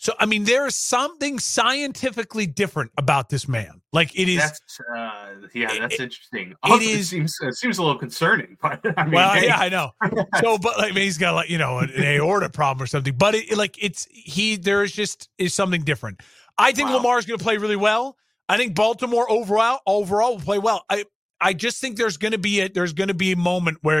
So I mean, there is something scientifically different about this man. Like it is. That's, uh, yeah, that's it, interesting. Also, it is. It seems it seems a little concerning, but I mean, well, hey. yeah, I know. so, but like, I mean, he's got like you know an, an aorta problem or something. But it, like it's he. There is just is something different. I think wow. Lamar is going to play really well. I think Baltimore overall overall will play well. I I just think there's going to be a there's going to be a moment where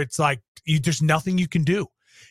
it's like you, there's nothing you can do,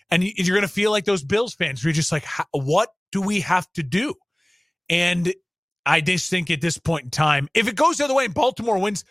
and you're going to feel like those Bills fans. Where you're just like, what do we have to do? And I just think at this point in time, if it goes the other way and Baltimore wins,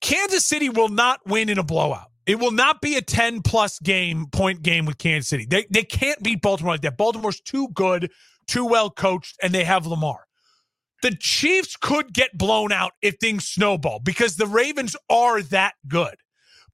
Kansas City will not win in a blowout. It will not be a 10 plus game point game with Kansas City. They, they can't beat Baltimore like that. Baltimore's too good, too well coached, and they have Lamar the Chiefs could get blown out if things snowball because the Ravens are that good.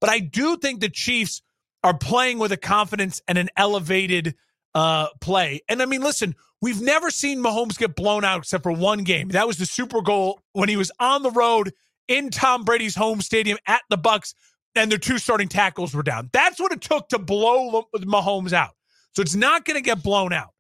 But I do think the Chiefs are playing with a confidence and an elevated uh, play. And I mean, listen, we've never seen Mahomes get blown out except for one game. That was the Super Bowl when he was on the road in Tom Brady's home stadium at the Bucks, and their two starting tackles were down. That's what it took to blow Mahomes out. So it's not going to get blown out,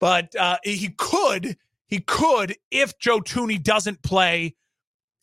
but uh, he could he could if Joe Thuney doesn't play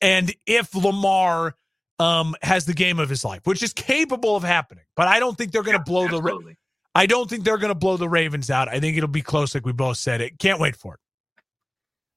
and if Lamar um, has the game of his life, which is capable of happening. But I don't think they're going to yeah, blow absolutely. the. I don't think they're going to blow the Ravens out. I think it'll be close, like we both said. It can't wait for it.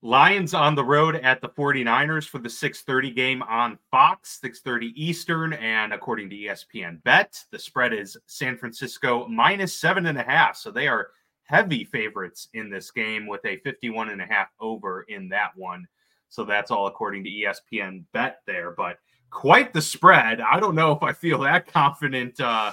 Lions on the road at the 49ers for the 6:30 game on Fox, 6:30 Eastern, and according to ESPN Bet, the spread is San Francisco minus seven and a half. So they are heavy favorites in this game with a 51 and a half over in that one. So that's all according to ESPN bet there, but quite the spread. I don't know if I feel that confident. Uh,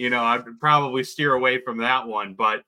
you know, I'd probably steer away from that one, but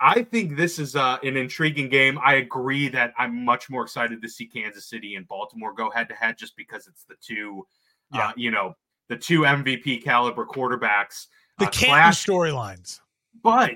I think this is uh, an intriguing game. I agree that I'm much more excited to see Kansas City and Baltimore go head to head just because it's the two, uh, yeah. Uh, you know, the two MVP caliber quarterbacks. The uh, Canton storylines. But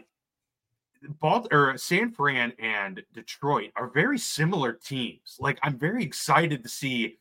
Balt or San Fran and Detroit are very similar teams. Like I'm very excited to see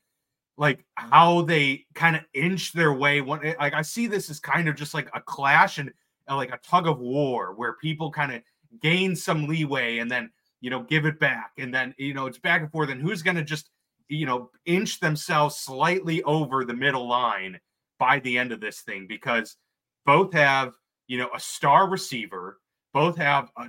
like how they kind of inch their way. One eh, like I see this as kind of just like a clash and uh, like a tug of war where people kind of gain some leeway and then you know give it back and then you know it's back and forth and who's going to just you know inch themselves slightly over the middle line by the end of this thing because both have you know a star receiver both have a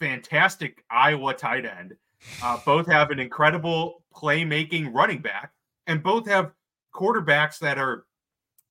fantastic Iowa tight end. Uh, both have an incredible playmaking running back, and both have quarterbacks that are,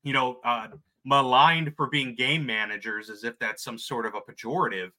you know, uh, maligned for being game managers, as if that's some sort of a pejorative.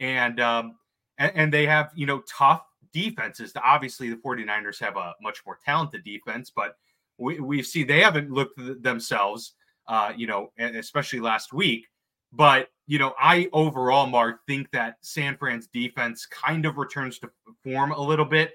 And um, and, and they have you know tough defenses. Obviously, the 49ers have a much more talented defense, but we we see they haven't looked themselves, uh, you know, especially last week. But you know, I overall, Mark, think that San Fran's defense kind of returns to form a little bit.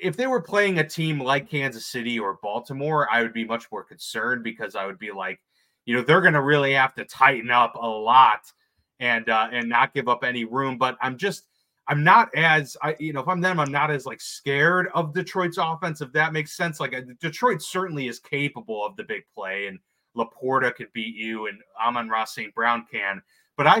If they were playing a team like Kansas City or Baltimore, I would be much more concerned because I would be like, you know, they're going to really have to tighten up a lot and uh, and not give up any room. But I'm just, I'm not as, I you know, if I'm them, I'm not as like scared of Detroit's offense. If that makes sense, like Detroit certainly is capable of the big play and LaPorta could beat you and Amon-Ra St. Brown can. But I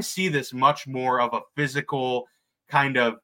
see this much more of a physical kind of,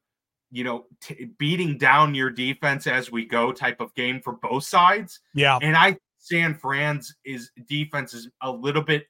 you know, t- beating down your defense as we go type of game for both sides. Yeah. And I San Fran's is defense is a little bit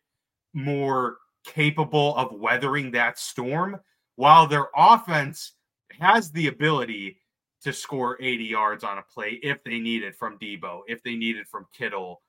more capable of weathering that storm, while their offense has the ability to score 80 yards on a play if they need it from Deebo, if they need it from Kittle.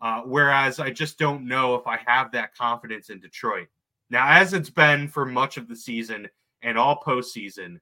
Uh, whereas I just don't know if I have that confidence in Detroit. Now, as it's been for much of the season and all postseason,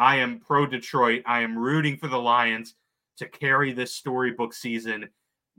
I am pro Detroit. I am rooting for the Lions to carry this storybook season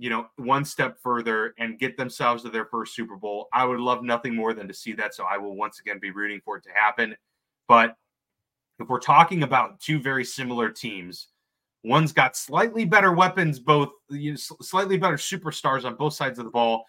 you know, one step further and get themselves to their first Super Bowl. I would love nothing more than to see that. So I will once again be rooting for it to happen. But if we're talking about two very similar teams, one's got slightly better weapons, both you know, slightly better superstars on both sides of the ball,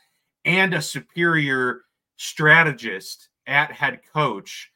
and a superior strategist at head coach.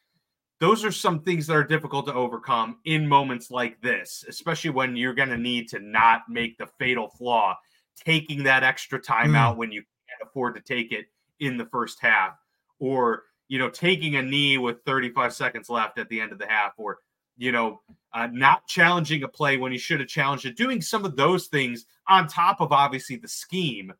Those are some things that are difficult to overcome in moments like this, especially when you're going to need to not make the fatal flaw taking that extra timeout mm. when you can't afford to take it in the first half, or you know, taking a knee with 35 seconds left at the end of the half, or you know, uh, not challenging a play when you should have challenged it, doing some of those things on top of obviously the scheme.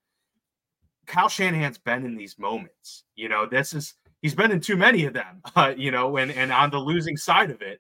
Kyle Shanahan's been in these moments. You know, this is he's been in too many of them. Uh, you know, and and on the losing side of it,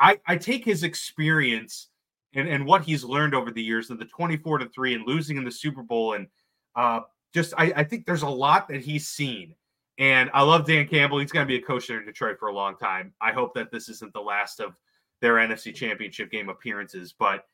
I I take his experience and, and what he's learned over the years and the 24 to 3 and losing in the Super Bowl. And uh, just, I, I think there's a lot that he's seen. And I love Dan Campbell. He's going to be a coach there in Detroit for a long time. I hope that this isn't the last of their NFC championship game appearances. But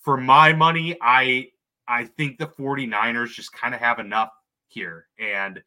for my money, I I think the 49ers just kind of have enough here. And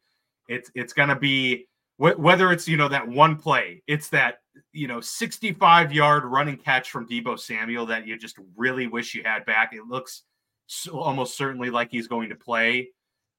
it's it's gonna be whether it's you know that one play, it's that you know 65 yard running catch from Deebo Samuel that you just really wish you had back. It looks so, almost certainly like he's going to play.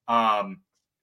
Um,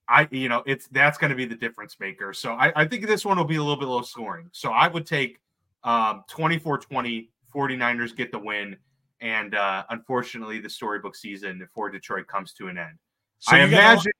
I you know it's that's going to be the difference maker. So I, I think this one will be a little bit low scoring. So I would take um 24-20 49ers get the win and uh unfortunately the storybook season for Detroit comes to an end. So I imagine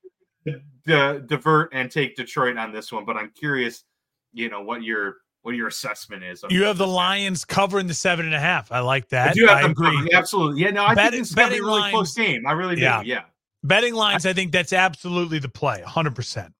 to divert and take Detroit on this one, but I'm curious, you know, what your what your assessment is. You have the Lions covering the seven and a half. I like that. I do have I agree. Covered. Absolutely. Yeah, no, I Bet, think it's gonna be a really lines, close game. I really do. Yeah. yeah. Betting lines, I think that's absolutely the play, 100%.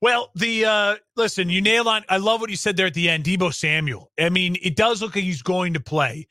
Well, the uh listen, you nail on. I love what you said there at the end, Deebo Samuel. I mean, it does look like he's going to play.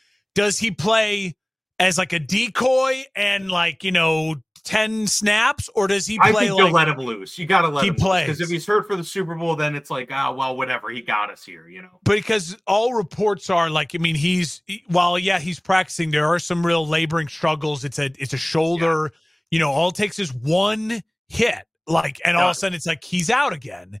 Does he play as like a decoy and like, you know, 10 snaps or does he play I think like, you'll let him loose. You got to let he him play because if he's hurt for the Super Bowl then it's like, oh, well, whatever, he got us here, you know. Because all reports are like I mean, he's while yeah, he's practicing, there are some real laboring struggles. It's a it's a shoulder, yeah. you know, all it takes is one hit like and all of a sudden it's like he's out again.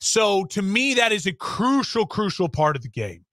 So to me that is a crucial crucial part of the game.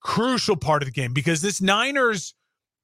Crucial part of the game because this Niners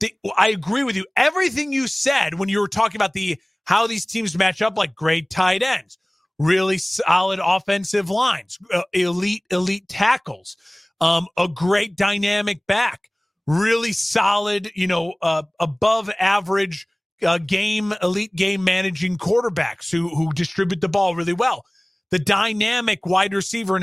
the, I agree with you. Everything you said when you were talking about the how these teams match up, like great tight ends, really solid offensive lines, uh, elite elite tackles, um, a great dynamic back, really solid, you know, uh, above average uh, game elite game managing quarterbacks who who distribute the ball really well. The dynamic wide receiver in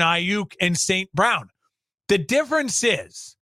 Aiyuk and St. Brown. The difference is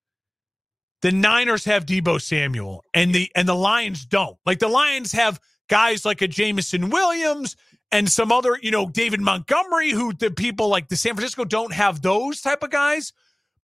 the Niners have Deebo Samuel and the and the Lions don't. Like the Lions have guys like a Jameson Williams and some other, you know, David Montgomery, who the people like the San Francisco don't have those type of guys.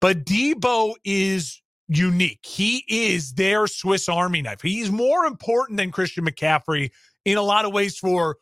But Deebo is unique. He is their Swiss Army knife. He's more important than Christian McCaffrey in a lot of ways for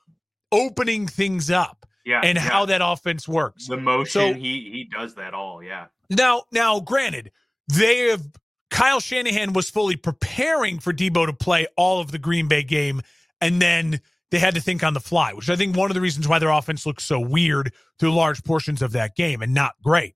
opening things up. Yeah, and yeah. how that offense works. The motion, so, he he does that all. Yeah. Now, now, granted, they have Kyle Shanahan was fully preparing for Deebo to play all of the Green Bay game, and then they had to think on the fly, which I think one of the reasons why their offense looks so weird through large portions of that game and not great.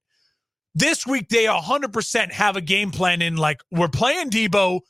This week, they 100% have a game plan in like, we're playing Deebo,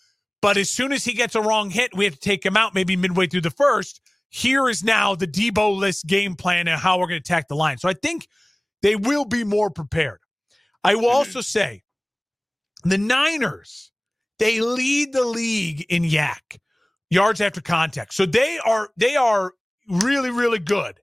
but as soon as he gets a wrong hit, we have to take him out maybe midway through the first. Here is now the Deebo list game plan and how we're going to attack the line. So I think they will be more prepared. I will mm-hmm. also say the Niners, they lead the league in YAC yards after contact. So they are they are really really good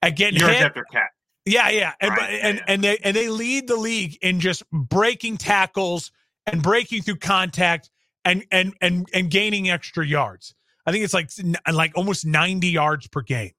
at getting yards hit. after catch. Yeah, yeah, and right. and, and they and they lead the league in just breaking tackles and breaking through contact and and and and gaining extra yards. I think it's like like almost 90 yards per game.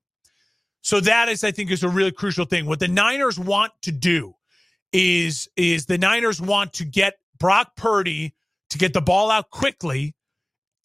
So that is I think is a really crucial thing. What the Niners want to do is is the Niners want to get Brock Purdy to get the ball out quickly,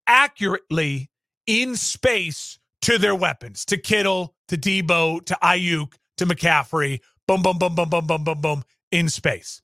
accurately in space to their weapons, to Kittle, to Deebo, to Aiyuk, to McCaffrey. Boom, boom, boom, boom, boom, boom, boom, boom in space.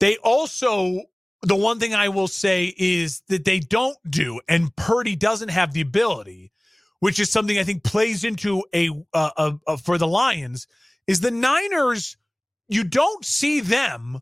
They also, the one thing I will say is that they don't do, and Purdy doesn't have the ability, which is something I think plays into a, uh, a, a for the Lions, is the Niners. You don't see them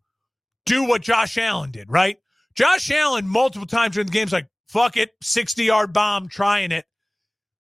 do what Josh Allen did, right? Josh Allen multiple times during the game's like, fuck it, 60 yard bomb, trying it.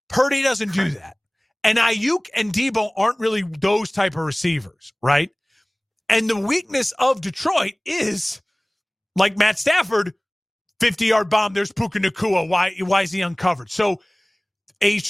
Purdy doesn't do that. And Aiyuk and Deebo aren't really those type of receivers, right? And the weakness of Detroit is like Matt Stafford, 50 yard bomb. There's Puka Nacua. Why, why is he uncovered? So, a,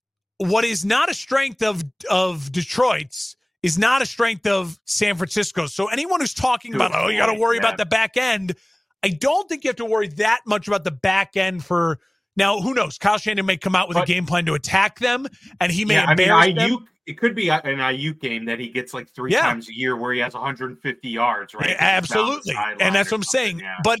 what is not a strength of, of Detroit's is not a strength of San Francisco. So, anyone who's talking about, oh, you got to worry about the back end, I don't think you have to worry that much about the back end for now, who knows? Kyle Shanahan may come out with but, a game plan to attack them, and he may yeah, embarrass I mean, It could be uh, an Aiyuk game that he gets like three yeah. times a year where he has 150 yards, right? absolutely, and that's what I'm saying. Yeah. But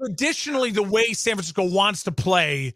traditionally, the way San Francisco wants to play,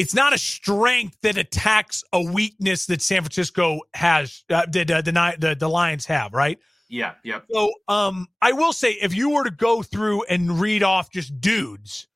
it's not a strength that attacks a weakness that San Francisco has, uh, that uh, the, the the Lions have, right? Yeah, yeah. So, um, I will say, if you were to go through and read off just dudes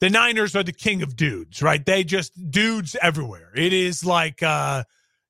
the Niners are the king of dudes, right? They just dudes everywhere. It is like, uh,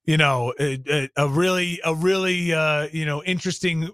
you know, a, a really, a really, uh, you know, interesting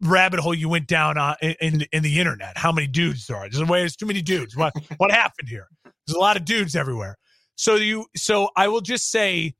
rabbit hole you went down on in in the internet. How many dudes there are? There's a way. There's too many dudes. What what happened here? There's a lot of dudes everywhere. So you, so I will just say,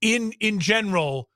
in in general,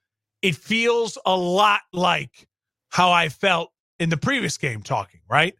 it feels a lot like how I felt in the previous game. Talking right,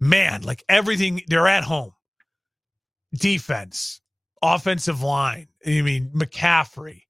man, like everything. They're at home defense, offensive line. I mean, McCaffrey,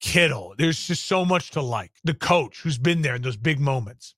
Kittle. There's just so much to like. The coach who's been there in those big moments.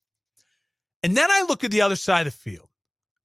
And then I look at the other side of the field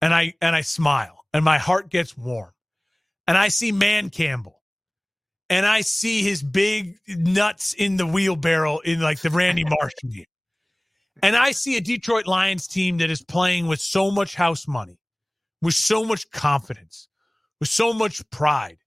and I and I smile and my heart gets warm. And I see Man Campbell. And I see his big nuts in the wheelbarrow in like the Randy Marsh game. And I see a Detroit Lions team that is playing with so much house money, with so much confidence, with so much pride.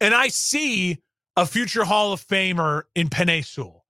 And I see a future Hall of Famer in Penei Sewell.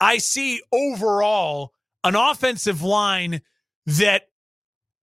I see overall an offensive line that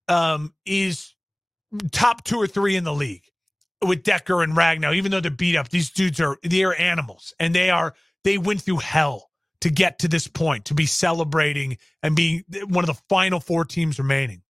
um, is top two or three in the league with Decker and Ragnow. Even though they're beat up, these dudes are they are animals, and they are they went through hell to get to this point to be celebrating and being one of the final four teams remaining.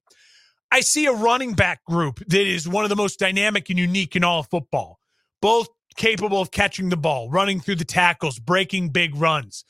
I see a running back group that is one of the most dynamic and unique in all football, both capable of catching the ball, running through the tackles, breaking big runs,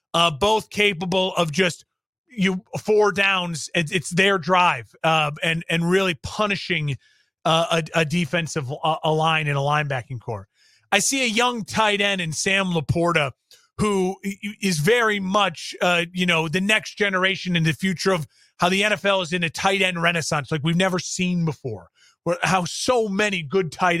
uh, both capable of just you four downs. It's their drive uh, and and really punishing uh, a, a, defensive uh, a line and a linebacking core. I see a young tight end in Sam LaPorta who is very much, uh, you know, the next generation in the future of how the NFL is in a tight end renaissance like we've never seen before. Where how so many good tight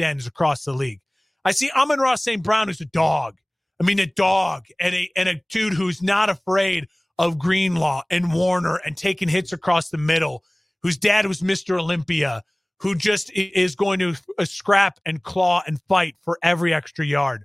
ends across the league. I see Amon-Ra St. Brown who's a dog. I mean, a dog and a and a dude who's not afraid of Greenlaw and Warner and taking hits across the middle. Whose dad was Mr. Olympia, who just is going to uh, scrap and claw and fight for every extra yard.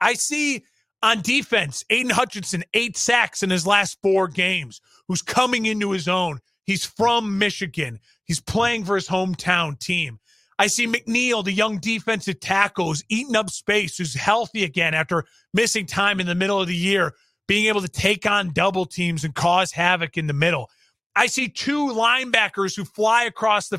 I see on defense, Aidan Hutchinson, eight sacks in his last four games, who's coming into his own. He's from Michigan. He's playing for his hometown team. I see McNeil, the young defensive tackle, who's eating up space, who's healthy again after missing time in the middle of the year, being able to take on double teams and cause havoc in the middle. I see two linebackers who fly across the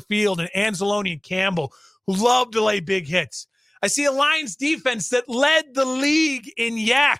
field, and Anzalone and Campbell, who love to lay big hits. I see a Lions defense that led the league in YAC.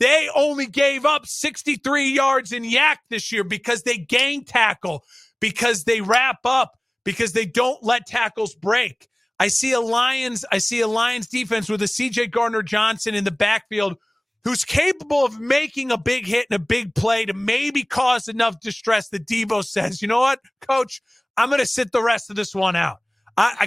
They only gave up 63 yards in YAC this year because they gang tackle, because they wrap up, because they don't let tackles break. I see a Lions, I see a Lions defense with a CJ Gardner Johnson in the backfield who's capable of making a big hit and a big play to maybe cause enough distress that Deebo says, you know what, coach, I'm going to sit the rest of this one out. I, I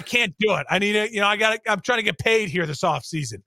can't do it. I need to, you know, I got I'm trying to get paid here this off season.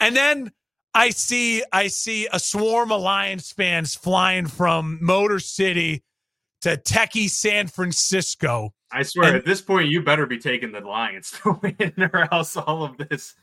And then I see I see a swarm of Lions fans flying from Motor City to techie San Francisco. I swear, and, at this point, you better be taking the Lions to win, or else all of this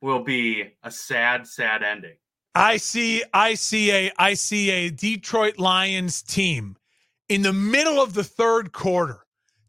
will be a sad, sad ending. I see, I see a, I see a Detroit Lions team in the middle of the third quarter,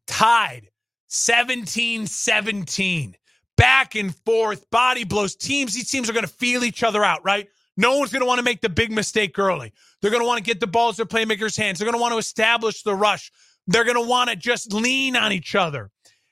tied 17 17, back and forth, body blows. Teams, these teams are going to feel each other out, right? No one's going to want to make the big mistake early. They're going to want to get the balls their playmakers' hands. They're going to want to establish the rush. They're going to want to just lean on each other.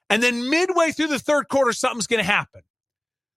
And then midway through the third quarter, something's going to happen.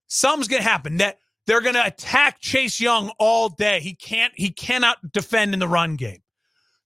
Something's going to happen that they're going to attack Chase Young all day. He can't, he cannot defend in the run game.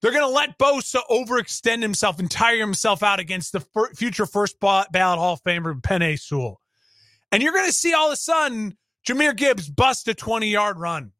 They're going to let Bosa overextend himself and tire himself out against the future first ballot Hall of Famer Penei Sewell. And you're going to see all of a sudden Jahmyr Gibbs bust a 20 yard run.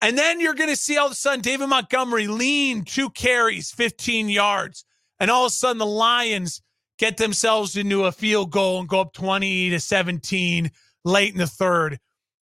And then you're going to see all of a sudden David Montgomery lean two carries, 15 yards. And all of a sudden the Lions get themselves into a field goal and go up 20 to 17 late in the third.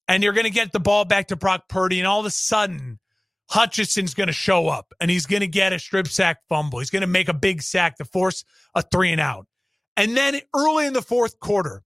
And you're going to get the ball back to Brock Purdy. And all of a sudden, Hutchinson's going to show up and he's going to get a strip sack fumble. He's going to make a big sack to force a three and out. And then early in the fourth quarter,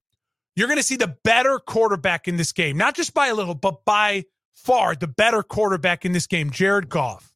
you're going to see the better quarterback in this game, not just by a little, but by far the better quarterback in this game, Jared Goff.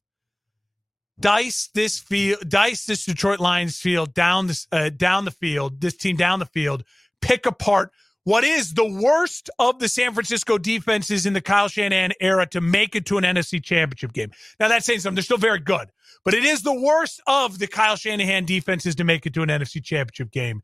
Dice this field, dice this Detroit Lions field down this uh, down the field, this team down the field, pick apart what is the worst of the San Francisco defenses in the Kyle Shanahan era to make it to an NFC championship game. Now that's saying something. They're still very good, but it is the worst of the Kyle Shanahan defenses to make it to an NFC championship game.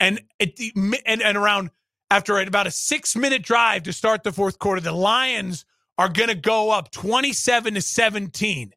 And it, and, and around after about a six minute drive to start the fourth quarter, the Lions are going to go up 27 to 17.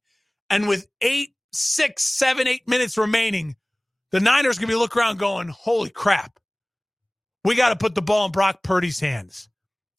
And with eight, six, seven, eight minutes remaining, the Niners going to be looking around going, holy crap, we got to put the ball in Brock Purdy's hands.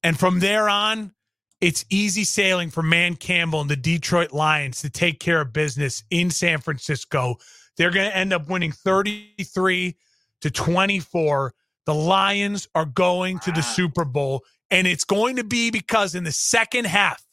And from there on, it's easy sailing for Man Campbell and the Detroit Lions to take care of business in San Francisco. They're going to end up winning 33 to 24 the Lions are going to the Super Bowl, and it's going to be because in the second half,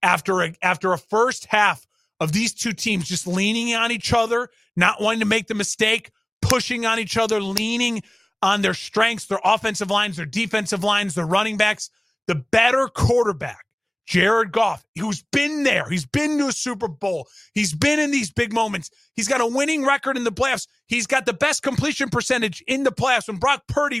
after a, after a first half of these two teams just leaning on each other, not wanting to make the mistake, pushing on each other, leaning on their strengths, their offensive lines, their defensive lines, their running backs, the better quarterback Jared Goff, who's been there, he's been to a Super Bowl, he's been in these big moments, he's got a winning record in the playoffs, he's got the best completion percentage in the playoffs. When Brock Purdy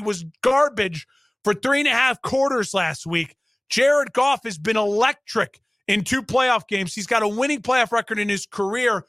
was garbage for three and a half quarters last week, Jared Goff has been electric in two playoff games. He's got a winning playoff record in his career,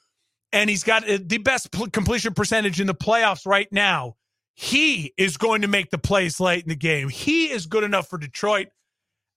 and he's got uh, the best completion percentage in the playoffs right now. He is going to make the plays late in the game. He is good enough for Detroit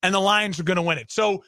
and the Lions are going to win it. So,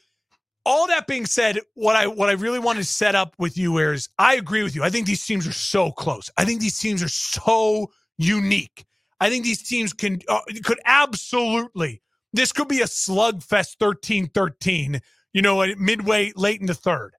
all that being said, what I what I really want to set up with you is I agree with you. I think these teams are so close. I think these teams are so unique. I think these teams can uh, could absolutely this could be a slugfest 13-13, you know, midway late in the third.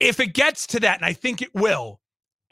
If it gets to that and I think it will,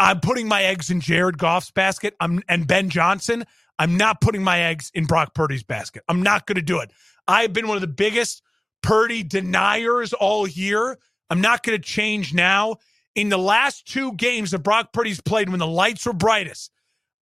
I'm putting my eggs in Jared Goff's basket. I'm and Ben Johnson. I'm not putting my eggs in Brock Purdy's basket. I'm not going to do it. I've been one of the biggest Purdy deniers all year. I'm not going to change now. In the last two games that Brock Purdy's played when the lights were brightest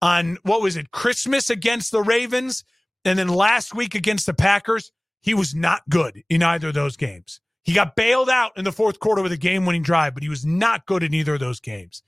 on what was it, Christmas against the Ravens, and then last week against the Packers, he was not good in either of those games. He got bailed out in the fourth quarter with a game winning drive, but he was not good in either of those games.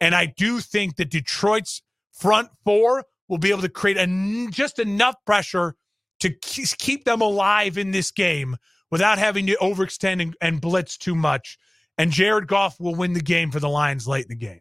And I do think that Detroit's front four will be able to create a, just enough pressure to keep them alive in this game without having to overextend and, and blitz too much. And Jared Goff will win the game for the Lions late in the game.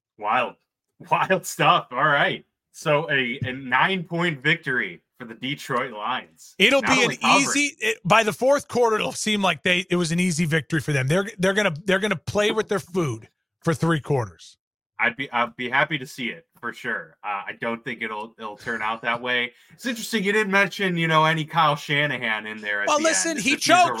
Wild, wild stuff. All right. So a, a nine point victory for the Detroit Lions. It'll be an easy it, by the fourth quarter. It'll seem like they it was an easy victory for them. They're they're gonna they're gonna play with their food for three quarters. I'd be I'd be happy to see it for sure. Uh, I don't think it'll it'll turn out that way. It's interesting you didn't mention you know any Kyle Shanahan in there. well, the listen, he chokes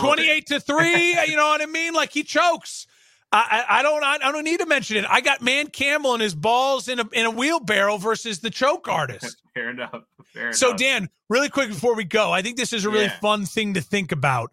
twenty eight to three. you know what I mean? Like he chokes. I, I, don't I, don't need to mention it. I got Man Campbell and his balls in a in a wheelbarrow versus the choke artist. Fair enough. Fair so enough. Dan, really quick before we go, I think this is a really Yeah. fun thing to think about.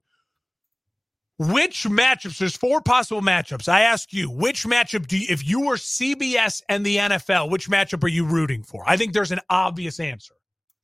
Which matchups? There's four possible matchups. I ask you, which matchup do you, if you were CBS and the NFL, which matchup are you rooting for? I think there's an obvious answer.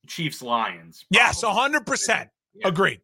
Chiefs Lions. Yes, probably. hundred percent. Yeah. Agreed.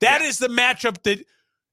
That Yeah. is the matchup that,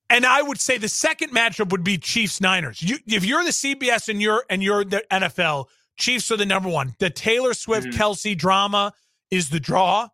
and I would say the second matchup would be Chiefs Niners. You, if you're the CBS and you're and you're the NFL, Chiefs are the number one. The Taylor Swift Mhm. Kelce drama is the draw,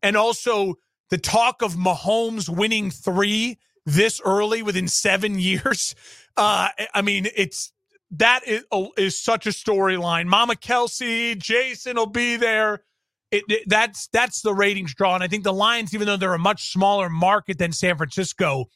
and also the talk of Mahomes winning three this early within seven years. Uh, I mean, it's that is, oh, is such a storyline. Mama Kelce, Jason will be there it, it- that's that's the ratings draw. And I think the Lions, even though they're a much smaller market than San Francisco,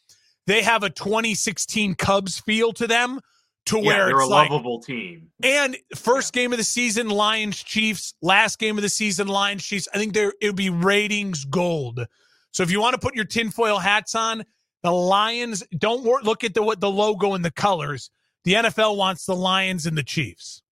they have a 2016 Cubs feel to them, to Yeah, where they're it's a like lovable team. and first game of the season, Lions Chiefs. Last game of the season, Lions Chiefs. I think there it would be ratings gold. So if you want to put your tinfoil hats on, the Lions don't wor- look at the what the logo and the colors. The NFL wants the Lions and the Chiefs.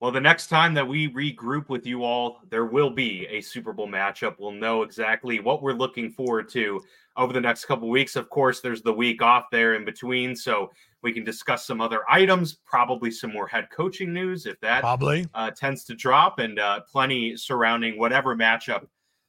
Well, the next time that we regroup with you all, there will be a Super Bowl matchup. We'll know exactly what we're looking forward to over the next couple weeks. Of course, there's the week off there in between, so we can discuss some other items, probably some more head coaching news if that Probably. uh, tends to drop, and uh, plenty surrounding whatever matchup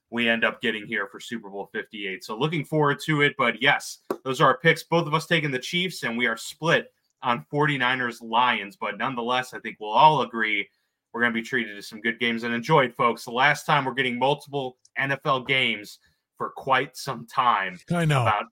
we end up getting here for Super Bowl 58. So looking forward to it. But yes, those are our picks. Both of us taking the Chiefs, and we are split on 49ers Lions. But nonetheless, I think we'll all agree we're going to be treated to some good games and enjoyed, folks. The last time we're getting multiple NFL games for quite some time I know. about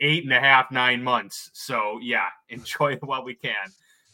eight and a half, nine months. So yeah, enjoy it while we can.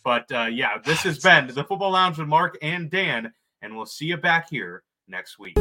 But uh, yeah, this has been the Football Lounge with Mark and Dan, and we'll see you back here next week.